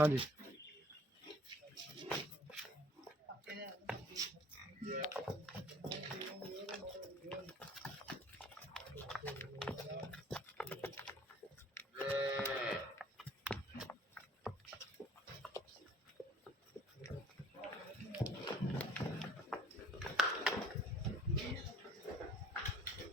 ਹਾਂਜੀ।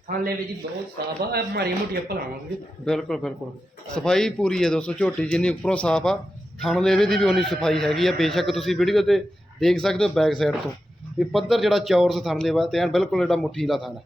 ਥਾਲੇ ਵਿੱਚ ਬਹੁਤ ਸਾਫ਼ ਆ। ਮਾੜੀ ਮੋਟੀਆਂ ਭਲਾਵਾਂਗੇ ਬਿਲਕੁਲ ਬਿਲਕੁਲ। ਸਫ਼ਾਈ ਪੂਰੀ ਹੈ ਦੋਸਤੋ ਝੋਟੀ ਜਿੰਨੀ ਉੱਪਰੋਂ ਸਾਫ਼ ਆ ਥਣ ਲੇਵੇ ਦੀ ਵੀ ਉਨੀ ਸਫ਼ਾਈ ਹੈਗੀ ਆ। ਬੇਸ਼ੱਕ ਤੁਸੀਂ ਵੀਡੀਓ ਤੇ ਦੇਖ ਸਕਦੇ ਹੋ ਬੈਕ ਸਾਈਡ ਤੋਂ। ਵੀ ਪੱਧਰ ਜਿਹੜਾ ਚੌਰਸ ਥਣ ਲੇਵਾ ਤੇ ਐਨ ਬਿਲਕੁਲ ਜਿਹੜਾ ਮੁੱਠੀ ਦਾ ਥਣ ਹੈ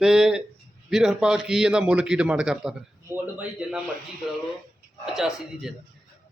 ਤੇ ਵੀਰ ਹਰਪਾਲ ਕੀ ਇਹਦਾ ਮੁੱਲ ਕੀ ਡਿਮਾਂਡ ਕਰਤਾ ਫਿਰ? ਮੁੱਲ ਬਾਈ ਜਿੰਨਾ ਮਰਜ਼ੀ ਕਰਾ ਲਓ 85 ਦੀ ਦੇ ਦਾਂ।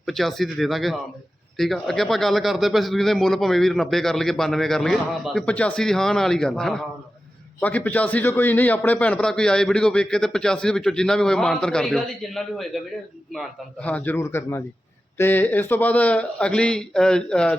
85 ਦੀ ਦੇ ਦਾਂਗੇ? ਹਾਂ ਬਾਈ। ਠੀਕ ਆ ਅੱਗੇ ਆਪਾਂ ਗੱਲ ਕਰਦੇ ਪਏ ਸੀ ਤੁਸੀਂ ਦੇ ਮੁੱਲ ਭਾਵੇਂ ਵੀਰ 90 ਕਰ ਲਈਏ 92 ਕਰ ਲਈਏ। ਹਾਂ, ਹਾਂ, ਬਸ। ਵੀ 85 ਦੀ ਹਾਂ ਨਾਲ ਹੀ ਗੱਲ ਹੈ ਹਾਂ ਨਾ? ਹਾਂ। ਬਾਕੀ 85 ਜੋ ਕੋਈ ਨਹੀਂ ਆਪਣੇ ਭੈਣ ਭਰਾ ਕੋਈ ਆਏ ਵੀਡੀਓ ਵੇਖ ਕੇ ਤੇ 85 ਦੇ ਵਿੱਚੋਂ ਜਿੰਨਾ ਵੀ ਹੋਏ ਮਾਨਤਨ ਕਰ ਦਿਓ। ਜਿੰਨਾ ਵੀ ਹੋਏਗਾ ਵੀਰੇ ਮਾਨਤਨ ਹਾਂ ਜ਼ਰੂਰ ਕਰਨਾ ਜੀ। ਤੇ ਇਸ ਤੋਂ ਬਾਅਦ ਅਗਲੀ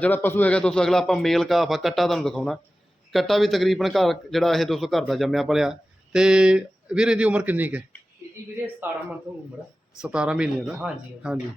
ਜਿਹੜਾ ਪਸ਼ੂ ਹੈਗਾ ਦੋਸਤੋ ਅਗਲਾ ਆਪਾਂ ਮੇਲ ਕਾਫ ਆ ਕੱਟਾ ਤੁਹਾਨੂੰ ਦਿਖਾਉਣਾ। ਕੱਟਾ ਵੀ ਤਕਰੀਬਨ ਘਰ ਜਿਹੜਾ ਇਹ ਦੋਸਤੋ ਘਰ ਦਾ ਜੰਮਿਆ ਪਲਿਆ। ਤੇ ਵੀਰ ਇਹਦੀ ਉਮਰ ਕਿੰਨੀ ਕੁ ਹੈ? ਇਹਦੀ ਵੀਰੇ 17 ਮੰਥ ਉਮਰ ਆ। 17 ਮਹੀਨੇ ਦਾ? ਹਾਂਜੀ। ਹਾਂਜੀ।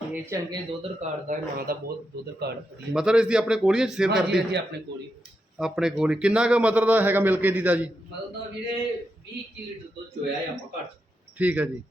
ਇਹ ਚੰਗੇ ਦੁੱਧ ਰਿਕਾਰਡ ਦਾ ਨਾਂ ਦਾ ਬਹੁਤ ਦੁੱਧ ਰਿਕਾਰਡ ਮਤਲਬ ਇਸ ਦੀ ਆਪਣੇ ਕੋਲ ਹੀ ਸੇਵ ਕਰਦੀ? ਹਾਂਜੀ ਆਪਣੇ ਕੋਲ ਹੀ। ਆਪਣੇ ਕੋਲ ਹੀ। ਕਿੰਨਾ ਕੁ ਮਤਲਬ ਦਾ ਹੈਗਾ ਮਿਲਕ ਇਹਦੀ ਦਾ ਜੀ? ਮਤਲਬ ਦਾ ਵੀਰੇ 20 21 ਲੀਟਰ ਦੁੱਧ ਚੋਇਆ ਹੈ ਆਪਾਂ ਘਰ 'ਚ। ਠੀਕ ਹੈ ਜੀ।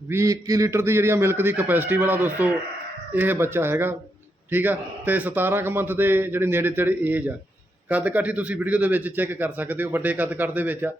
20 21 ਲੀਟਰ ਦੀ ਜਿਹੜੀ ਮਿਲਕ ਦੀ ਕਪੈਸਿਟੀ ਵਾਲਾ ਦੋਸਤੋ ਇਹ ਬੱਚਾ ਹੈਗਾ। ਠੀਕ ਆ? ਤੇ 17 ਕੁ ਮੰਥ ਦੇ ਜਿਹੜੇ ਨੇੜੇ ਤੇੜੇ ਏਜ ਆ। ਕੱਦ ਕਾਠੀ ਤੁਸੀਂ ਵੀਡੀਓ ਦੇ ਵਿੱਚ ਚੈੱਕ ਕਰ ਸਕਦੇ ਹੋ ਵੱਡੇ ਕੱਦ ਕੱਟ ਦੇ ਵਿੱਚ ਆ।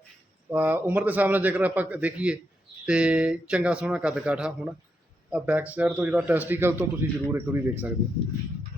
ਉਮਰ ਦੇ ਹਿਸਾਬ ਨਾਲ ਜੇਕਰ ਆਪਾਂ ਦੇਖੀਏ ਤੇ ਚੰਗਾ ਸੋਹਣਾ ਕੱਦ ਕਾਠਾ ਹੁਣ। ਆ ਬੈਕ ਸਾਈਡ ਤੋਂ ਜਿਹੜਾ ਟੈਸਟੀਕਲ ਤੋਂ ਤੁਸੀਂ ਜ਼ਰੂਰ ਇੱਕ ਵਾਰੀ ਵੇਖ ਸਕਦੇ ਹੋ।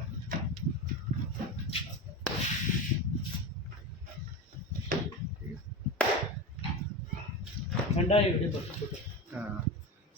ਠੰਡਾ ਹੈ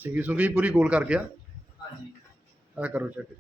ਸਿੰਗੀ ਸੁੰਗੀ ਪੂਰੀ ਗੋਲ ਕਰ ਗਿਆ। ਹਾਂਜੀ। ਆ ਕਰੋ ਚੈੱਕ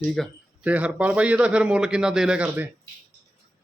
ਠੀਕ ਆ। ਤੇ ਹਰਪਾਲ ਭਾਈ ਇਹਦਾ ਫਿਰ ਮੁੱਲ ਕਿੰਨਾ ਦੇ ਲਿਆ ਕਰਦੇ?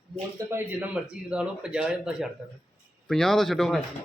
ਮੁੱਲ ਤੇ ਭਾਈ ਜਿੰਨਾ ਮਰਜ਼ੀ ਕਰਾ ਲਓ 50 ਦਾ ਛੱਡ ਦਾਂਗੇ 50 ਦਾ ਛੱਡੋਗੇ? ਹਾਂਜੀ।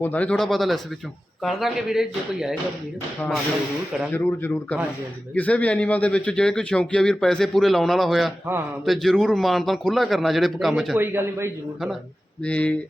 ਹੁੰਦਾ ਨਹੀਂ ਥੋੜਾ ਬਹੁਤਾ ਲੈਸ ਵਿੱਚੋਂ? ਕਰ ਦਾਂਗੇ ਵੀਰੇ ਜੇ ਕੋਈ ਆਏਗਾ ਵੀਰ। ਹਾਂ, ਜ਼ਰੂਰ। ਜ਼ਰੂਰ ਕਰਾਂਗੇ। ਜ਼ਰੂਰ ਜ਼ਰੂਰ ਕਰਨਾ। ਹਾਂਜੀ ਬਾਈ। ਕਿਸੇ ਵੀ ਐਨੀਮਲ ਦੇ ਵਿੱਚ ਜਿਹੜੇ ਕੋਈ ਸ਼ੌਂਕੀਆ ਵੀਰ ਪੈਸੇ ਪੂਰੇ ਲਾਉਣ ਵਾਲਾ ਹੋਇਆ ਹਾਂ ਹਾਂ ਤੇ ਜ਼ਰੂਰ ਮਾਨਤਾਨ ਖੁੱਲਾ ਕਰਨਾ ਜਿਹੜੇ ਕੰਮ ਨਹੀਂ, 'ਚ। ਕੋਈ ਗੱਲ ਨਹੀਂ ਬਾਈ ਜ਼ਰੂਰ ਹਨਾ? ਕਰਾਂਗੇ। ਵੀ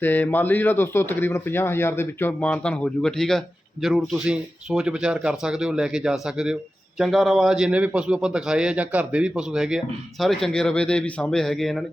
ਤੇ ਮਾਲੀ ਜਿਹੜਾ ਦੋਸਤੋ ਤਕਰੀਬਨ 50000 ਦੇ ਵਿੱਚੋਂ ਮਾਨਤਾਨ ਹੋ ਜਾਊਗਾ ਠੀਕ ਆ? ਜ਼ਰੂਰ ਤੁਸੀਂ ਸੋਚ ਵਿਚਾਰ ਕਰ ਸਕਦੇ ਹੋ ਲੈ ਕੇ ਜਾ ਸਕਦੇ ਹੋ। ਚੰਗਾ ਰਵਾ ਜਿੰਨੇ ਵੀ ਪਸ਼ੂ ਆਪਾਂ ਦਿਖਾਏ ਆ ਜਾਂ ਘਰ ਦੇ ਵੀ ਪਸ਼ੂ ਹੈਗੇ ਆ ਸਾਰੇ ਚੰਗੇ ਰਵੇ ਦੇ ਵੀ ਸਾਂਭੇ ਹੈਗੇ ਇਹਨਾਂ ਨੇ।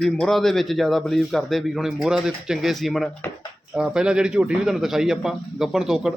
ਵੀ ਮੋਹਰਾ ਦੇ ਵਿੱਚ ਜ਼ਿਆਦਾ ਬਲੀਵ ਕਰਦੇ ਵੀ ਹੁਣ ਮੋਹਰਾ ਦੇ ਚੰਗੇ ਸੀਮਨ ਪਹਿਲਾਂ ਜਿਹੜੀ ਝੋਟੀ ਵੀ ਤੁਹਾਨੂੰ ਦਿਖਾਈ ਆਪਾਂ ਗੱਪਣ ਤੋਕੜ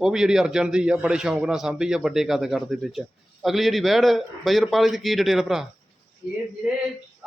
ਉਹ ਵੀ ਜਿਹੜੀ ਅਰਜਨ ਦੀ ਆ ਬੜੇ ਸ਼ੌਂਕ ਨਾਲ ਸਾਂਭੀ ਆ ਵੱਡੇ ਕੱਦ ਕੱਦ ਦੇ ਵਿੱਚ। ਅਗਲੀ ਜਿਹੜੀ ਵਹਿੜ ਬਜਰ ਪਾਲੀ ਦੀ ਕੀ ਡਿਟੇਲ ਭਰਾ? ਇਹ ਵੀਰੇ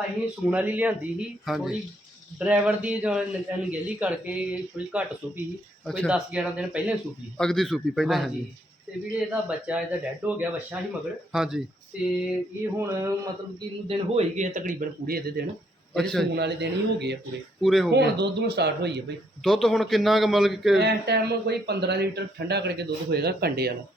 ਅਸੀਂ ਸੂਣ ਵਾਲੀ ਲਿਆਂਦੀ ਸੀ ਹਾਂਜੀ। ਥੋੜੀ ਡਰਾਈਵਰ ਦੀ ਜੋ ਅਣਗਹਿਲੀ ਕਰਕੇ ਥੋੜੀ ਘੱਟ ਸੂਪੀ ਸੀ ਕੋਈ ਅੱਛਾ। 10 11 ਦਿਨ ਪਹਿਲਾਂ ਸੂਪੀ ਅਗਦੀ ਸੂਪੀ ਪਹਿਲਾਂ ਹਾਂਜੀ। ਹਾਂਜੀ। ਤੇ ਵੀਰੇ ਇਹਦਾ ਬੱਚਾ ਇਹਦਾ ਡੈਡ ਹੋ ਗਿਆ ਬੱਚਾ ਸੀ ਮਗਰ। ਹਾਂਜੀ। ਤੇ ਇਹ ਹੁਣ ਮਤਲਬ ਕਿ ਇਹਨੂੰ ਦਿਨ ਹੋ ਹੀ ਗਏ ਤਕਰੀਬਨ ਪੂਰੇ ਇਹਦੇ ਦਿਨ। ਇਹਦੇ ਅੱਛਾ ਜੀ। ਸੂਣ ਵਾਲੇ ਦਿਨ ਹੀ ਹੋ ਗਏ ਆ ਪੂਰੇ। ਪੂਰੇ ਹੋ ਹੁਣ ਗਏ ਦੁੱਧ ਨੂੰ ਸਟਾਰਟ ਹੋਈ ਹੈ ਬਈ। ਦੁੱਧ ਹੁਣ ਕਿੰਨਾ ਕੁ ਮਤਲਬ ਕਿ ਇਸ ਟਾਈਮ ਕੋਈ 15 ਲੀਟਰ ਠੰਡਾ ਕਰਕੇ ਦੁੱਧ ਹੋਏਗਾ ਕੰਡੇ ਵਾਲਾ।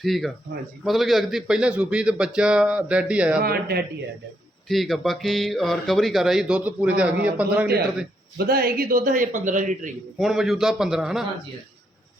ਠੀਕ ਆ। ਹਾਂਜੀ। ਮਤਲਬ ਕਿ ਅਗਦੀ ਪਹਿਲਾਂ ਸੂਪੀ ਤੇ ਬੱਚਾ ਡੈਡ ਹੀ ਆਇਆ ਹਾਂ ਡੈਡ ਹੀ ਡੈਡ ਠੀਕ ਆ ਬਾਕੀ ਰਿਕਵਰੀ ਕਰ ਆਈ ਦੁੱਧ ਪੂਰੇ ਤੇ ਆ ਗਈ ਆ 15 ਲੀਟਰ ਤੇ। ਵਧਾਏਗੀ ਦੁੱਧ ਹਜੇ 15 ਲੀਟਰ ਹੀ ਹੈ। ਹੁਣ ਮੌਜੂਦਾ 15 ਹਨਾ? ਹਾਂਜੀ ਹਾਂਜੀ।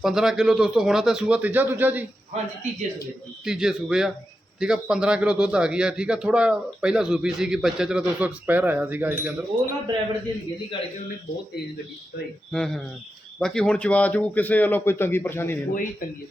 15 ਕਿਲੋ ਦੋਸਤੋ ਹੋਣਾ ਤਾਂ ਸੂਆ ਤੀਜਾ ਦੂਜਾ ਜੀ? ਹਾਂਜੀ ਤੀਜੇ ਸੂਏ। ਦੀ ਤੀਜੇ ਸੂਬੇ ਆ। ਠੀਕ ਆ 15 ਕਿਲੋ ਦੁੱਧ ਆ ਗਈ ਆ ਠੀਕ ਆ ਥੋੜਾ ਪਹਿਲਾਂ ਸੂਪੀ ਸੀ ਕਿ ਬੱਚਾ ਜਿਹੜਾ ਦੋਸਤੋ ਐਕਸਪਾਇਰ ਆਇਆ ਸੀਗਾ ਇਸ ਦੇ ਅੰਦਰ। ਉਹ ਨਾ ਡਰਾਈਵਰ ਦੀ ਅਣਗਹਿਲੀ ਕਰਕੇ ਉਹਨੇ ਬਹੁਤ ਤੇਜ਼ ਗੱਡੀ ਚਲਾਈ। ਹਾਂ ਹਾਂ। ਬਾਕੀ ਹੁਣ ਚਵਾ ਚੂ ਕਿਸੇ ਵੱਲੋਂ ਕੋਈ ਤੰਗੀ ਪਰੇਸ਼ਾਨੀ ਨਹੀਂ ਕੋਈ ਤੰਗੀ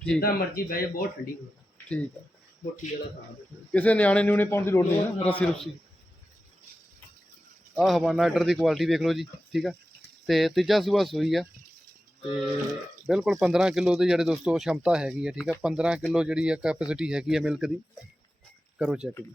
ਠੀਕ ਜਿੱਦਾਂ ਮਰਜ਼ੀ ਬਹਿ ਜਾ ਬਹੁਤ ਠੰਡੀ ਹੋ ਠੀਕ ਆ। ਮੋਟੀ ਵਾਲਾ ਥਾਂ ਕਿਸੇ ਨਿਆਣੇ ਨੂੰ ਨਹੀਂ ਪਾਉਣ ਦੀ ਲੋੜ ਨਹੀਂ ਹੈ ਰੱਸੀ। ਰੁੱਸੀ ਹਵਾਨਾ ਆਰਡਰ ਦੀ ਕੁਆਲਿਟੀ ਵੇਖ ਲਓ ਜੀ ਠੀਕ ਆ। ਤੇ ਤੀਜਾ ਸੂਆ ਸੂਈ ਆ। ਤੇ ਬਿਲਕੁਲ 15 ਕਿਲੋ ਦੇ ਜਿਹੜੇ ਦੋਸਤੋ ਸ਼ਮਤਾ ਹੈਗੀ ਹੈ ਠੀਕ ਆ? 15 ਕਿਲੋ ਜਿਹੜੀ ਆ ਕੈਪੈਸਿਟੀ ਹੈਗੀ ਹੈ ਮਿਲਕ ਦੀ। ਕਰੋ ਚੈੱਕ ਜੀ।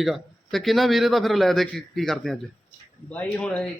ਠੀਕ ਆ। ਤੇ ਕਿੰਨਾ ਵੀਰੇ ਦਾ ਫਿਰ ਲੈ ਦੇ ਕੀ ਕੀ ਕਰਦੇ ਅੱਜ? ਬਾਈ ਹੁਣ ਇਹ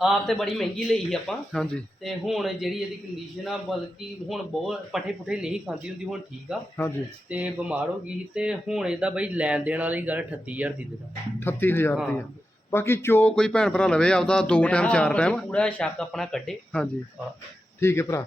ਆਪ ਤੇ ਬੜੀ ਮਹਿੰਗੀ ਲਈ ਸੀ ਆਪਾਂ। ਹਾਂਜੀ। ਤੇ ਹੁਣ ਜਿਹੜੀ ਇਹਦੀ ਕੰਡੀਸ਼ਨ ਆ ਬਲਕਿ ਹੁਣ ਬਹੁਤ ਪੱਠੇ ਪੁੱਠੇ ਨਹੀਂ ਖਾਂਦੀ ਹੁੰਦੀ ਹੁਣ ਠੀਕ ਆ। ਹਾਂਜੀ। ਤੇ ਬਿਮਾਰ ਹੋ ਗਈ ਸੀ ਤੇ ਹੁਣ ਇਹਦਾ ਬਾਈ ਲੈਣ ਦੇਣ ਵਾਲੀ ਗੱਲ 38000 ਦੀ ਦੇਦਾ 38000 ਦੀ ਆ। ਬਾਕੀ ਚੋ ਕੋਈ ਭੈਣ ਭਰਾ ਲਵੇ ਆਪਦਾ ਦੋ ਟਾਈਮ ਚਾਰ ਟਾਈਮ ਪੂਰਾ ਸ਼ੱਕ ਆਪਣਾ ਕੱਢੇ। ਹਾਂਜੀ। ਹਾਂ। ਠੀਕ ਹੈ ਭਰਾ।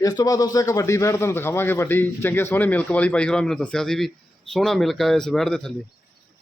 ਇਸ ਤੋਂ ਬਾਅਦ ਦੋਸਤੋ ਇੱਕ ਵੱਡੀ ਵੈੜ ਤੁਹਾਨੂੰ ਦਿਖਾਵਾਂਗੇ ਵੱਡੀ ਚੰਗੇ ਸੋਹਣੇ ਮਿਲਕ ਵਾਲੀ ਬਾਈ ਹੋਰਾਂ ਮੈਨੂੰ ਦੱਸਿਆ ਸੀ ਵੀ ਸੋਹਣਾ ਮਿਲਕ ਹੈ ਇਸ ਵੈੜ ਦੇ ਥੱਲੇ।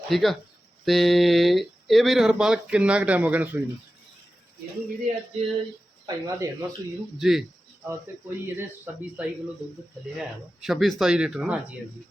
ਠੀਕ ਆ? ਤੇ ਇਹ ਵੀਰ ਹਰਪਾਲ ਕਿੰਨਾ ਕੁ ਟਾਈਮ ਹੋ ਗਿਆ ਨੇ ਸੂਈ ਨੂੰ? ਇਹਨੂੰ ਵੀਰੇ ਅੱਜ ਭਾਈਵਾ ਦੇਣ ਸੂਈ ਨੂੰ। ਜੀ। ਆ ਤੇ ਕੋਈ ਇਹਦੇ 26 27 ਕਿਲੋ ਦੁੱਧ ਥੱਲੇ ਹੈ ਵਾ। 26 27 ਲੀਟਰ ਨਾ? ਹਾਂਜੀ ਹਾਂਜੀ।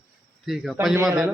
ਠੀਕ ਆ ਪੰਜਵਾਂ ਦਿਨ।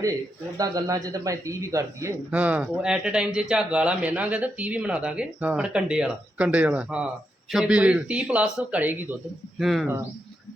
ਉਹਦਾ ਗੱਲਾਂ 'ਚ ਤਾਂ ਮੈਂ 30 ਵੀ ਕਰ ਦਈਏ। ਹਾਂ। ਉਹ ਐਟ ਅ ਟਾਈਮ ਜੇ ਝੱਗ ਵਾਲਾ ਮਿਲਾਂਗੇ ਤਾਂ 30 ਵੀ ਬਣਾ ਦਾਂਗੇ। ਪਰ ਕੰਡੇ ਵਾਲਾ। ਕੰਡੇ ਵਾਲਾ। ਹਾਂ। 26 ਲੀਟਰ। 30 ਪਲੱਸ ਕਰੇਗੀ ਦੁੱਧ। ਹੂੰ। ਹਾਂ।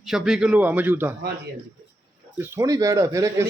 26 ਕਿਲੋ ਆ ਮੌਜੂਦਾ। ਹਾਂਜੀ ਹਾਂਜੀ। ਤੇ ਸੋਹਣੀ ਵੈੜ ਆ ਫਿਰ ਇਹ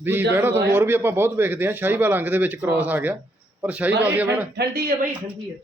ਕਿਸੇ ਦੀ ਵੈੜਾਂ ਤੋਂ ਹੋਰ ਵੀ ਆਪਾਂ ਬਹੁਤ ਵੇਖਦੇ ਆ ਸ਼ਾਹੀਵਾਲ ਅੰਗ ਦੇ ਵਿੱਚ ਕ੍ਰੋਸ ਆ ਗਿਆ ਪਰ ਸ਼ਾਹੀਵਾਲ ਦੀਆਂ ਵੈੜਾਂ ਠੰਡੀ ਹੈ ਬਾਈ ਠੰਡੀ ਹੈ।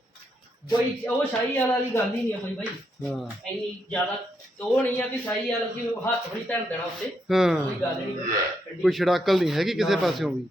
ਕੋਈ ਉਹ ਸ਼ਾਹੀ ਵਾਲਾ ਵਾਲੀ ਗੱਲ ਹੀ ਨਹੀਂ ਹੈ ਕੋਈ ਬਾਈ। ਹਾਂ। ਇੰਨੀ ਜ਼ਿਆਦਾ ਉਹ ਨਹੀਂ ਆ ਕਿ ਸ਼ਾਹੀ ਵਾਲਾ ਕਿ ਹੱਥ ਵੀ ਧਰ ਦੇਣਾ ਉੱਤੇ। ਹਾਂ। ਕੋਈ ਗੱਲ ਨਹੀਂ। ਠੰਡੀ ਕੋਈ ਛੜਾਕਲ ਨਹੀਂ ਹੈਗੀ ਕਿਸੇ। ਪਾਸਿਓਂ ਵੀ।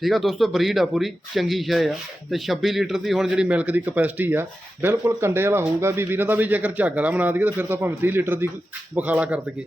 ਠੀਕ ਆ ਦੋਸਤੋ ਬਰੀਡ ਆ ਪੂਰੀ ਚੰਗੀ ਸ਼ੈ ਆ। ਤੇ 26 ਲੀਟਰ ਦੀ ਹੁਣ ਜਿਹੜੀ ਮਿਲਕ ਦੀ ਕਪੈਸਿਟੀ ਆ ਬਿਲਕੁਲ ਕੰਡੇ ਵਾਲਾ ਹੋਊਗਾ ਵੀ ਵੀਰਾਂ ਦਾ ਵੀ ਜੇਕਰ ਝੱਗ ਵਾਲਾ ਬਣਾ ਦਈਏ ਤਾਂ ਫਿਰ ਤਾਂ ਭਾਵੇਂ 30 ਲੀਟਰ ਦੀ ਬਖਾਲਾ ਕਰ ਦਈਏ।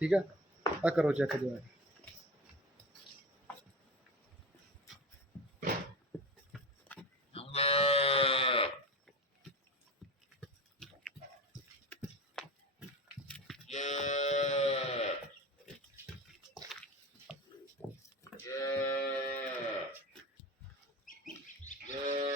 ਠੀਕ ਆ? ਆ ਕਰੋ ਚੈੱਕ ਜੋ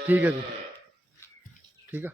ਠੀਕ ਹੈ ਜੀ। ਠੀਕ ਆ।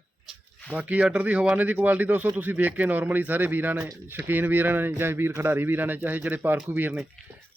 ਬਾਕੀ ਆਰਡਰ ਦੀ ਹਵਾਨੇ ਦੀ ਕੁਆਲਿਟੀ ਦੋਸਤੋ ਤੁਸੀਂ ਵੇਖ ਕੇ ਨਾਰਮਲੀ ਸਾਰੇ ਵੀਰਾਂ ਨੇ, ਸ਼ਕੀਨ ਵੀਰਾਂ ਨੇ ਜਾਂ ਵੀਰ ਖਿਡਾਰੀ ਵੀਰਾਂ ਨੇ, ਚਾਹੇ ਜਿਹੜੇ ਪਾਰਖੂ ਵੀਰ ਨੇ,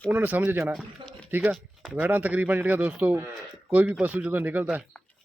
ਉਹਨਾਂ ਨੇ ਸਮਝ ਜਾਣਾ। ਠੀਕ ਆ? ਵੈੜਾਂ ਤਕਰੀਬਨ ਜਿਹੜੀਆਂ ਦੋਸਤੋ, ਕੋਈ ਵੀ ਪਸ਼ੂ ਜਦੋਂ ਨਿਕਲਦਾ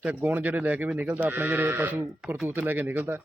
ਤੇ ਗੁਣ ਜਿਹੜੇ ਲੈ ਕੇ ਵੀ ਨਿਕਲਦਾ ਆਪਣੇ ਜਿਹੜੇ ਪਸ਼ੂ ਕਰਤੂਤ ਲੈ ਕੇ ਨਿਕਲਦਾ।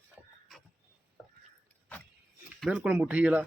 ਬਿਲਕੁਲ ਮੁੱਠੀ ਵਾਲਾ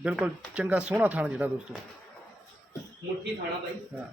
ਬਿਲਕੁਲ ਚੰਗਾ ਸੋਹਣਾ ਥਾਣਾ ਜਿਹੜਾ ਦੋਸਤੋ। ਮੁੱਠੀ ਥਾਣਾ ਬਾਈ। ਹਾਂ।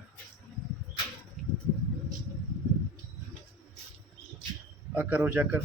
ਆ ਕਰੋ ਚੈੱਕ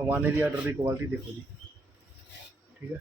ਹਵਾਨੇ ਦੀ ਆਰਡਰ ਦੀ ਕੁਆਲਿਟੀ ਦੇਖੋ ਜੀ। ਠੀਕ ਹੈ।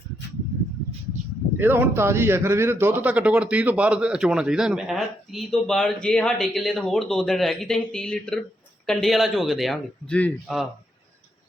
ਇਹਦਾ ਹੁਣ ਤਾਜ਼ੀ ਹੈ ਫਿਰ ਵੀਰ ਦੁੱਧ ਤਾਂ ਘੱਟੋ ਘੱਟ 30 ਤੋਂ ਬਾਹਰ ਚੋਣਾ ਚਾਹੀਦਾ ਇਹਨੂੰ। ਮੈਂ 30 ਤੋਂ ਬਾਅਦ ਜੇ ਸਾਡੇ ਕਿੱਲੇ ਤੋਂ ਹੋਰ 2 ਦਿਨ ਰਹਿ ਗਈ ਤੇ ਅਸੀਂ 30 ਲੀਟਰ ਕੰਡੇ ਵਾਲਾ ਚੋਗ ਦੇਾਂਗੇ ਜੀ। ਆ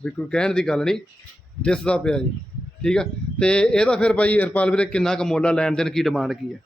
ਵੀ ਕੋਈ ਕਹਿਣ ਦੀ ਗੱਲ ਨਹੀਂ ਦਿਸਦਾ ਪਿਆ ਜੀ। ਠੀਕ ਆ? ਤੇ ਇਹਦਾ ਫਿਰ ਬਾਈ ਹਰਪਾਲ ਵੀਰੇ ਕਿੰਨਾ ਕੁ ਮੁੱਲ ਆ ਲੈਣ ਦੇਣ ਕੀ ਡਿਮਾਂਡ ਕੀ ਹੈ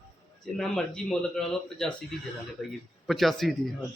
ਜਿੰਨਾ ਮਰਜ਼ੀ ਮੁੱਲ ਕਰਾ ਲਓ 85 ਦੀ ਦੇ ਦਾਂਗੇ ਬਾਈ 85 ਦੀ ਹੈ। ਹਾਂਜੀ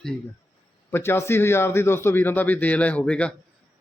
ਠੀਕ ਹੈ 85000 ਦੀ ਦੋਸਤੋ ਵੀਰਾਂ ਦਾ ਵੀ ਦੇ ਲੈ ਹੋਵੇਗਾ।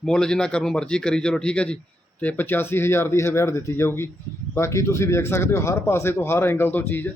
ਮੁੱਲ ਜਿੰਨਾ ਕਰਨ ਨੂੰ ਮਰਜ਼ੀ ਕਰੀ ਚਲੋ ਠੀਕ ਹੈ ਜੀ। ਤੇ 85000 ਦੀ ਇਹ ਵੈੜ ਦਿੱਤੀ ਜਾਊਗੀ। ਬਾਕੀ ਤੁਸੀਂ ਵੇਖ ਸਕਦੇ ਹੋ ਹਰ ਪਾਸੇ ਤੋਂ ਹਰ ਐਂਗਲ ਤੋਂ ਚੀਜ਼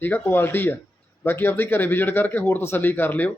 ਠੀਕ ਆ ਕੁਆਲਿਟੀ ਆ। ਬਾਕੀ ਆਪਦੇ ਘਰੇ ਵਿਜ਼ਿਟ ਕਰਕੇ ਹੋਰ ਤਸੱਲੀ ਕਰ ਲਿਓ।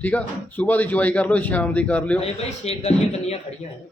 ਠੀਕ ਆ? ਸਵੇਰ ਦੀ ਚੁਆਈ ਕਰ ਲਿਓ ਸ਼ਾਮ ਦੀ ਕਰ ਲਿਓ। ਇਹ ਬਾਈ ਛੇ ਗਲੀਆਂ ਕੰਨੀਆਂ ਖੜੀਆਂ ਹੈ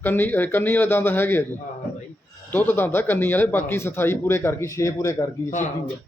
ਕੰਨੀ ਅਹ ਕੰਨੀ ਵਾਲੇ ਦੰਦ ਹੈਗੇ ਆ ਜੀ। ਹਾਂ ਬਾਈ। ਦੁੱਧ ਦੰਦ ਆ ਕੰਨੀ ਵਾਲੇ ਬਾਕੀ ਸਥਾਈ ਪੂਰੇ ਕਰ ਗਈ 6 ਪੂਰੇ ਕਰ ਗਈ। ਸਿੱਧੀ ਆ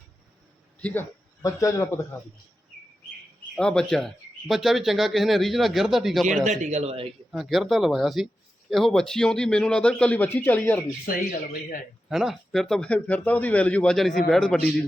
ਠੀਕ ਆ? ਬੱਚਾ ਜਿਹੜਾ ਆਪਾਂ ਦਿਖਾ ਦਈਏ। ਆ ਬੱਚਾ ਹੈ। ਬੱਚਾ ਵੀ ਚੰਗਾ ਕਿਸੇ ਨੇ ਰੀਜਨਲ ਗਿਰਦਾ ਟੀਕਾ ਗੇੜ ਪਾਇਆ ਦਾ ਸੀ। ਟੀਕਾ ਲਵਾਇਆ ਗਿਆ ਹਾਂ ਗਿਰਦਾ ਲਵਾਇਆ ਸੀ। ਇਹੋ ਬੱਚੀ ਆਉਂਦੀ ਮੈਨੂੰ ਲੱਗਦਾ ਵੀ ਕੱਲੀ ਬੱਚੀ 40000 ਦੀ ਸੀ। ਸਹੀ ਗੱਲ ਬਾਈ ਹੈ। ਹੈਨਾ? ਫਿਰ ਤਾਂ ਫਿਰ ਤਾਂ ਉਹਦੀ ਵੈਲਿਊ ਵੱਧ ਜਾਣੀ ਸੀ ਬੈੜ ਵੱਡੀ ਦੀ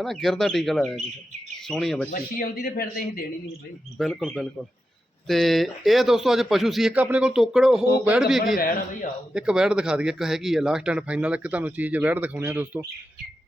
ਹੈਨਾ ਗਿਰਦਾ ਟੀਕਾ ਲਾਇਆ ਕਿਸੇ ਸੋਹਣੀ ਆ ਬੱਚੀ। ਮੱਛੀ ਆਉਂਦੀ ਤੇ ਫਿਰ ਤੇ ਅਸੀਂ ਦੇਣੀ ਨਹੀਂ ਬਾਈ। ਬਿਲਕੁਲ ਬਿਲਕੁਲ। ਤੇ ਇਹ ਦੋਸਤੋ ਅੱਜ ਪਸ਼ੂ ਸੀ। ਇੱਕ ਆਪਣੇ ਕੋਲ ਤੋਕੜ ਉਹ ਬੈੜ ਵੀ ਹੈਗੀ। ਹੈ। ਇੱਕ ਵੈੜ ਦਿਖਾ ਦਈਏ ਇੱਕ ਹੈਗੀ ਆ ਲਾਸਟ ਐਂਡ ਫਾਈਨਲ ਇੱਕ ਤੁਹਾਨੂੰ ਚੀਜ਼ ਵੈੜ ਦਿਖਾਉਣੀ ਆ ਦੋਸਤੋ।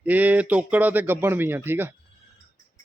ਇਹ ਤੋਕੜਾ ਤੇ ਗੱਬਣ ਵੀ ਆ ਠੀਕ ਆ।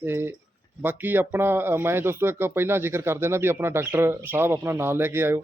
ਤੇ ਬਾਕੀ ਆਪਣਾ ਅ, ਮੈਂ ਦੋਸਤੋ ਇੱਕ ਪਹਿਲਾਂ ਜ਼ਿਕਰ ਕਰ ਦੇਣਾ ਵੀ ਆਪਣਾ ਡਾਕਟਰ ਸਾਹਿਬ ਆਪਣਾ ਨਾਲ ਲੈ ਕੇ ਆਇਓ।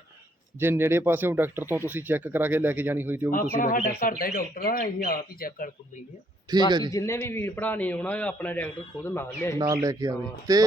ਜੇ ਨੇੜੇ ਪਾਸੇ ਉਹ ਡਾਕਟਰ ਤੋਂ ਤੁਸੀਂ ਚੈੱਕ ਕਰਾ ਕੇ ਲੈ ਕੇ ਜਾਣੀ ਹੋਈ ਤੇ ਉਹ ਵੀ ਤੁਸੀਂ ਆਪਣਾ ਲੈ ਕੇ ਸਾਡਾ ਜਾ ਘਰ ਦਾ ਹੀ ਡਾਕਟਰ ਆ ਅਸੀਂ ਆਪ ਹੀ ਚੈੱਕ ਕਰ ਕੁ ਲਈਏ ਠੀਕ ਹੈ ਬਾਕੀ ਜੀ। ਜਿੰਨੇ ਵੀ ਵੀਰ ਭਰਾ ਨੇ ਆਉਣਾ ਹੋਇਆ ਆਪਣਾ ਡਾਕਟਰ ਖੁਦ ਨਾਲ ਲਿਆਏ ਨਾਲ ਲੈ ਕੇ ਆਵੇ। ਤੇ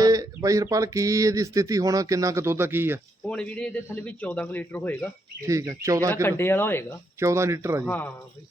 ਬਾਈ ਹਰਪਾਲ ਕੀ ਇਹਦੀ ਸਥਿਤੀ ਹੁਣ ਕਿੰਨਾ ਕੁ ਦੁੱਧ ਆ ਕੀ ਆ? ਹੁਣ ਵੀਰੇ ਇਹਦੇ ਥੱਲੇ ਵੀ 14 ਕੁ ਲੀਟਰ ਹੋਏਗਾ। ਠੀਕ ਆ 14 ਜਿਹੜਾ ਕਿਲੋ ਕੰਡੇ ਵਾਲਾ ਹੋਏਗਾ। 14 ਲੀਟਰ ਆ ਜੀ। ਹਾਂ ਬਈ।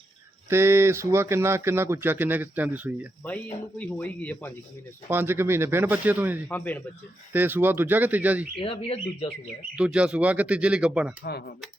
ਤੇ ਸੂਆ ਕਿੰਨਾ ਕਿੰਨਾ ਕੁੱਚਾ ਕਿੰਨੇ ਕਿਤਿਆਂ ਦੀ ਸੂਈ ਹੈ? ਬਾਈ ਇਹਨੂੰ ਕੋਈ ਹੋ ਹੀ ਗਈ ਹੈ 5 ਮਹੀਨੇ ਤੋਂ 5 ਕੁ ਮਹੀਨੇ। ਬਿਨ ਬੱਚੇ ਤੋਂ ਹੈ ਜੀ? ਹਾਂ ਬੇਨ ਬੱਚੇ। ਤੇ ਸੂਆ ਦੂਜਾ ਕਿ ਤੀਜਾ ਜੀ? ਇਹਦਾ ਵੀਰੇ ਦੂਜਾ ਸੂਆ ਹੈ। ਦੂਜਾ ਸੂਆ ਕਿ ਤੀਜੇ ਲਈ ਗੱਬਣ? ਹਾਂ ਹਾਂ ਬਈ।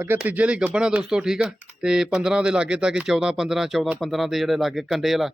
ਅੱਗੇ ਤੀਜੇ ਲਈ ਗੱਬਣ ਦੋਸਤੋ ਠੀਕ ਆ? ਤੇ 15 ਦੇ ਲਾਗੇ ਤੱਕ 14 15 14 15 ਦੇ ਜਿਹੜੇ ਲਾਗੇ ਕੰਡੇ ਵਾਲਾ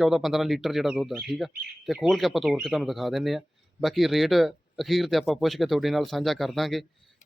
14 15 ਲੀਟਰ ਜਿਹੜਾ ਦੁੱਧ ਆ ਠੀਕ ਆ? ਤੇ ਖੋਲ ਕੇ ਆਪਾਂ ਤੋੜ ਕੇ ਤੁਹਾਨੂੰ ਦਿਖਾ ਦਿੰਨੇ ਆ। ਬਾਕੀ ਰੇਟ ਅਖੀਰ ਤੇ ਆਪਾਂ ਪੁੱਛ ਕੇ ਤੁਹਾਡੇ ਨਾਲ ਸਾਂਝਾ ਕਰ ਦਾਂਗੇ।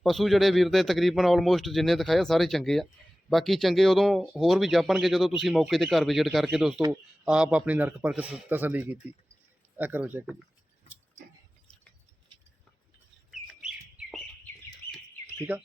ਪਸ਼ੂ ਜਿਹੜੇ ਵੀਰ ਦੇ ਤਕਰੀਬਨ ਆਲਮੋਸਟ ਜਿੰਨੇ ਦਿਖਾਏ ਆ, ਸਾਰੇ ਚੰਗੇ ਆ। ਬਾਕੀ ਚੰਗੇ ਉਦੋਂ ਹੋਰ ਵੀ ਜਾਪਣਗੇ ਜਦੋਂ ਤੁਸੀਂ ਮੌਕੇ ਤੇ ਘਰ ਵਿਜ਼ਿਟ ਕਰਕੇ ਦੋਸਤੋ ਆਪ ਆਪਣੀ ਨਰਕ ਪਰਖ ਤਸੱਲੀ ਕੀਤੀ। ਇਹ ਕਰੋ ਚੈੱਕ ਜੀ। ਠੀਕ ਆ?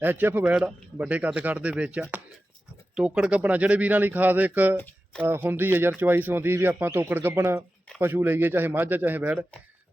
ਐਚ ਐਫ ਬੈਡ ਆ, ਵੱਡੇ ਕੱਦ ਕੱਟ ਦੇ ਵਿੱਚ ਆ। ਤੋਕੜ ਗੱਬਣਾ ਜਿਹੜੇ ਵੀਰਾਂ ਲਈ ਖਾਸ ਇੱਕ ਹੁੰਦੀ ਹੈ ਯਾਰ ਚੁਆਇਸ ਹੁੰਦੀ ਵੀ ਆਪਾਂ ਤੋਕੜ ਗੱਬਣ ਪਸ਼ੂ ਲਈਏ ਚਾਹੇ ਮੱਝ ਆ ਚਾਹੇ ਬੈੜ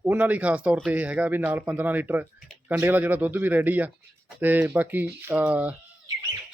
ਉਹਨਾਂ ਲਈ ਖਾਸ ਤੌਰ ਤੇ ਇਹ ਹੈਗਾ ਵੀ ਨਾਲ 15 ਲੀਟਰ ਕੰਡੇ ਵਾਲਾ ਜਿਹੜਾ ਦੁੱਧ ਵੀ ਰੈਡੀ ਆ। ਤੇ ਬਾਕੀ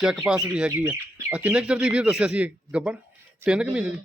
ਚੈੱਕ ਪਾਸ ਵੀ ਹੈਗੀ ਆ। ਆ ਕਿੰਨੇ ਕੁ ਚਿਰ ਦੀ ਵੀਰ ਦੱਸਿਆ ਸੀ ਇਹ ਗੱਬਣ ਤਿੰਨ ਕੁ ਮਹੀਨੇ ਦੀ।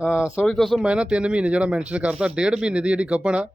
ਆ ਸੌਰੀ ਦੋਸਤੋ ਮੈਂ ਨਾ 3 ਮਹੀਨੇ ਜਿਹੜਾ ਮੈਂਸ਼ਨ ਕਰਤਾ ਡੇਢ ਮਹੀਨੇ ਦੀ ਜਿਹੜੀ ਗੱਬਣ ਆ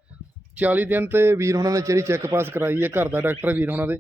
40 ਦਿਨ ਤੇ ਵੀਰ ਹੋਣਾ ਨੇ ਜਿਹੜੀ ਚੈੱਕ ਪਾਸ ਕਰਾਈ ਹੈ ਘਰ ਦਾ ਡਾਕਟਰ ਵੀਰ ਹੋਣਾ ਦੇ।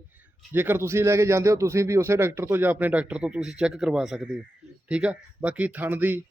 ਜੇਕਰ ਤੁਸੀਂ ਲੈ ਕੇ ਜਾਂਦੇ ਹੋ ਤੁਸੀਂ ਵੀ ਉਸੇ ਡਾਕਟਰ ਤੋਂ ਜਾਂ ਆਪਣੇ ਡਾਕਟਰ ਤੋਂ ਤੁਸੀਂ ਚੈੱਕ ਕਰਵਾ ਸਕਦੇ ਹੋ। ਠੀਕ ਆ? ਬਾਕੀ ਥਣ ਦੀ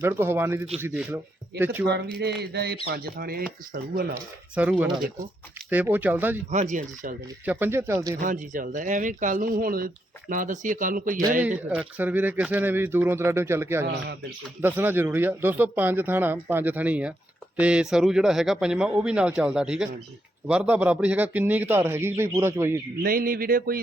ਬਿਲਕੁਲ ਹਵਾਨੀ ਦੀ ਤੁਸੀਂ ਦੇਖ ਲਓ। ਤੇ ਇੱਕ ਚੂਹਾ ਥਾਣ ਵੀਰੇ ਇਹਦਾ ਇਹ ਪੰਜ ਥਾਣੇ ਆ, ਇੱਕ ਸਰੂ ਆ ਨਾਲ। ਸਰੂ ਆ ਉਹ ਨਾਲ। ਦੇਖੋ। ਤੇ ਉਹ ਚੱਲਦਾ ਜੀ? ਹਾਂਜੀ ਹਾਂਜੀ ਚੱਲਦਾ ਜੀ। ਚਾ ਪੰਜੇ ਚੱਲਦੇ ਹਾਂਜੀ ਚੱਲਦਾ। ਐਵੇਂ ਕੱਲ ਨੂੰ ਹੁਣ ਨਾ ਦੱਸੀਏ ਕੱਲ ਨੂੰ ਕੋਈ ਨਹੀਂ ਆਏ ਤੇ ਅਕਸਰ ਵੀਰੇ ਕਿਸੇ ਨੇ ਵੀ ਦੂਰੋਂ ਦਰਾਡੋਂ ਚੱਲ ਕੇ ਆ ਹਾਂ ਜਾਣਾ। ਹਾਂ ਬਿਲਕੁਲ। ਦੱਸਣਾ ਜ਼ਰੂਰੀ ਆ। ਦੋਸਤੋ ਪੰਜ ਥਾਣਾ ਪੰਜ ਥਣੀ ਆ। ਤੇ ਸਰੂ ਜਿਹੜਾ ਹੈਗਾ ਪੰਜਵਾਂ ਉਹ ਵੀ ਨਾਲ ਚੱਲਦਾ ਠੀਕ ਹੈ? ਹਾਂਜੀ। ਵਰਦਾ ਬਰਾਬਰੀ ਹੈਗਾ। ਕਿੰਨੀ ਕੁ ਧਾਰ ਹੈਗੀ ਵੀ ਪੂਰਾ ਚੋਈ ਹੈਗੀ ਨਹੀਂ ਨਹੀਂ ਵੀਰੇ ਕੋਈ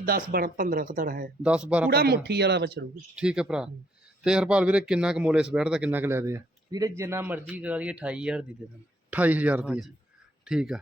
10 12 15 ਕਤੜ ਹੈ। 10 12 ਪੂਰਾ ਮੁੱਠੀ ਵਾਲਾ ਬਚਰੂ ਠੀਕ ਹੈ ਭਰਾ। ਤੇ ਹਰਪਾਲ ਵੀਰੇ ਕਿੰਨਾ ਕੁ ਮੁੱਲ ਇਸ ਬੈਠ ਦਾ ਕਿੰਨਾ ਕੁ ਲੈ ਰਹੇ ਆ? ਵੀਰੇ ਜਿੰਨਾ ਮਰਜ਼ੀ ਕਰਾ ਲਈਏ 28000 ਦੀ ਦੇ ਦਾਂ 28000 ਦੀ। ਠੀਕ ਆ।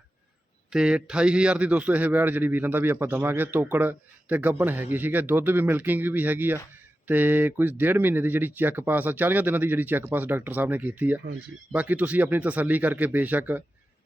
ਤੇ 28000 ਦੀ ਦੋਸਤੋ ਇਹ ਵੈੜ ਜਿਹੜੀ ਵੀਰਾਂ ਦਾ ਵੀ ਆਪਾਂ ਦਵਾਂਗੇ ਤੋਕੜ ਤੇ ਗੱਬਣ ਹੈਗੀ ਠੀਕ ਹੈ ਦੁੱਧ ਵੀ ਮਿਲਕਿੰਗ ਵੀ ਹੈਗੀ ਆ। ਤੇ ਕੋਈ ਡੇਢ ਮਹੀਨੇ ਦੀ ਜਿਹੜੀ ਚੈੱਕ ਪਾਸ ਆ 40 ਦਿਨਾਂ ਦੀ ਜਿਹੜੀ ਚੈੱਕ ਪਾਸ ਡਾਕਟਰ ਸਾਹਿਬ ਨੇ ਕੀਤੀ ਆ। ਹਾਂਜੀ। ਬਾਕੀ ਤੁਸੀਂ ਆਪਣੀ ਤਸੱਲੀ ਕਰਕੇ ਬੇਸ਼ੱਕ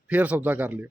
ਫੇਰ ਸੌਦਾ ਕਰ ਲਿਓ।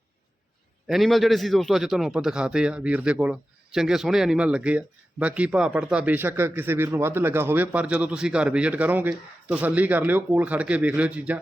ਐਨੀਮਲ ਜਿਹੜੇ ਸੀ ਦੋਸਤੋ ਅੱਜ ਤੁਹਾਨੂੰ ਆਪਾਂ ਦਿਖਾਤੇ ਆ ਵੀਰ ਦੇ ਕੋਲ। ਚੰਗੇ ਸੋਹਣੇ ਐਨੀਮਲ ਲੱਗੇ ਆ। ਬਾਕੀ ਭਾਅ ਪੜਤਾ ਬੇਸ਼ੱਕ ਕਿਸੇ ਵੀਰ ਨੂੰ ਵੱਧ ਲੱਗਾ ਹੋਵੇ ਪਰ ਜਦੋਂ ਤੁਸੀਂ ਘਰ ਵਿਜ਼ਿਟ ਕਰੋਗੇ ਤਸੱਲੀ ਕਰ ਲਿਓ ਕੋਲ ਖੜ ਕੇ ਵੇਖ ਲਿਓ ਚੀਜ਼ਾਂ।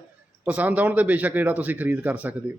ਪਸੰਦ ਆਉਣ ਤੇ ਬੇਸ਼ੱਕ ਜਿਹੜਾ ਤੁਸੀਂ ਖਰੀਦ ਕਰ ਸਕਦੇ ਹੋ।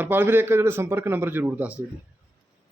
ਹਰਪਾਲ ਵੀਰ ਇੱਕ ਜਿਹੜੇ ਸੰਪਰਕ ਨੰਬਰ ਜ਼ਰੂਰ ਦੱਸ ਦਿਓ ਜੀ।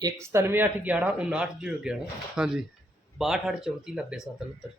197811 ਹਾਂਜੀ। 62349077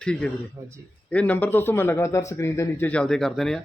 ਠੀਕ ਹੈ ਵੀਰੇ। ਹਾਂਜੀ। ਇਹ ਨੰਬਰ ਦੋਸਤੋ ਮੈਂ ਲਗਾਤਾਰ ਸਕਰੀਨ ਦੇ ਨੀਚੇ ਚੱਲਦੇ ਕਰ ਦੇਣੇ ਆ।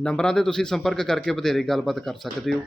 ਨੰਬਰਾਂ ਤੇ ਤੁਸੀਂ ਸੰਪਰਕ ਕਰਕੇ ਬਥੇਰੇ ਗੱਲਬਾਤ ਕਰ ਸਕਦੇ ਹੋ।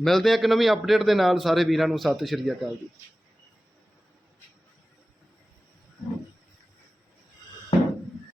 ਮਿਲਦੇ ਆ ਇੱਕ ਨਵੀਂ ਅਪਡੇਟ ਦੇ ਨਾਲ। ਸਾਰੇ ਵੀਰਾਂ ਨੂੰ ਸਤਿ ਸ਼੍ਰੀ ਅਕਾਲ ਜੀ। Mm-hmm.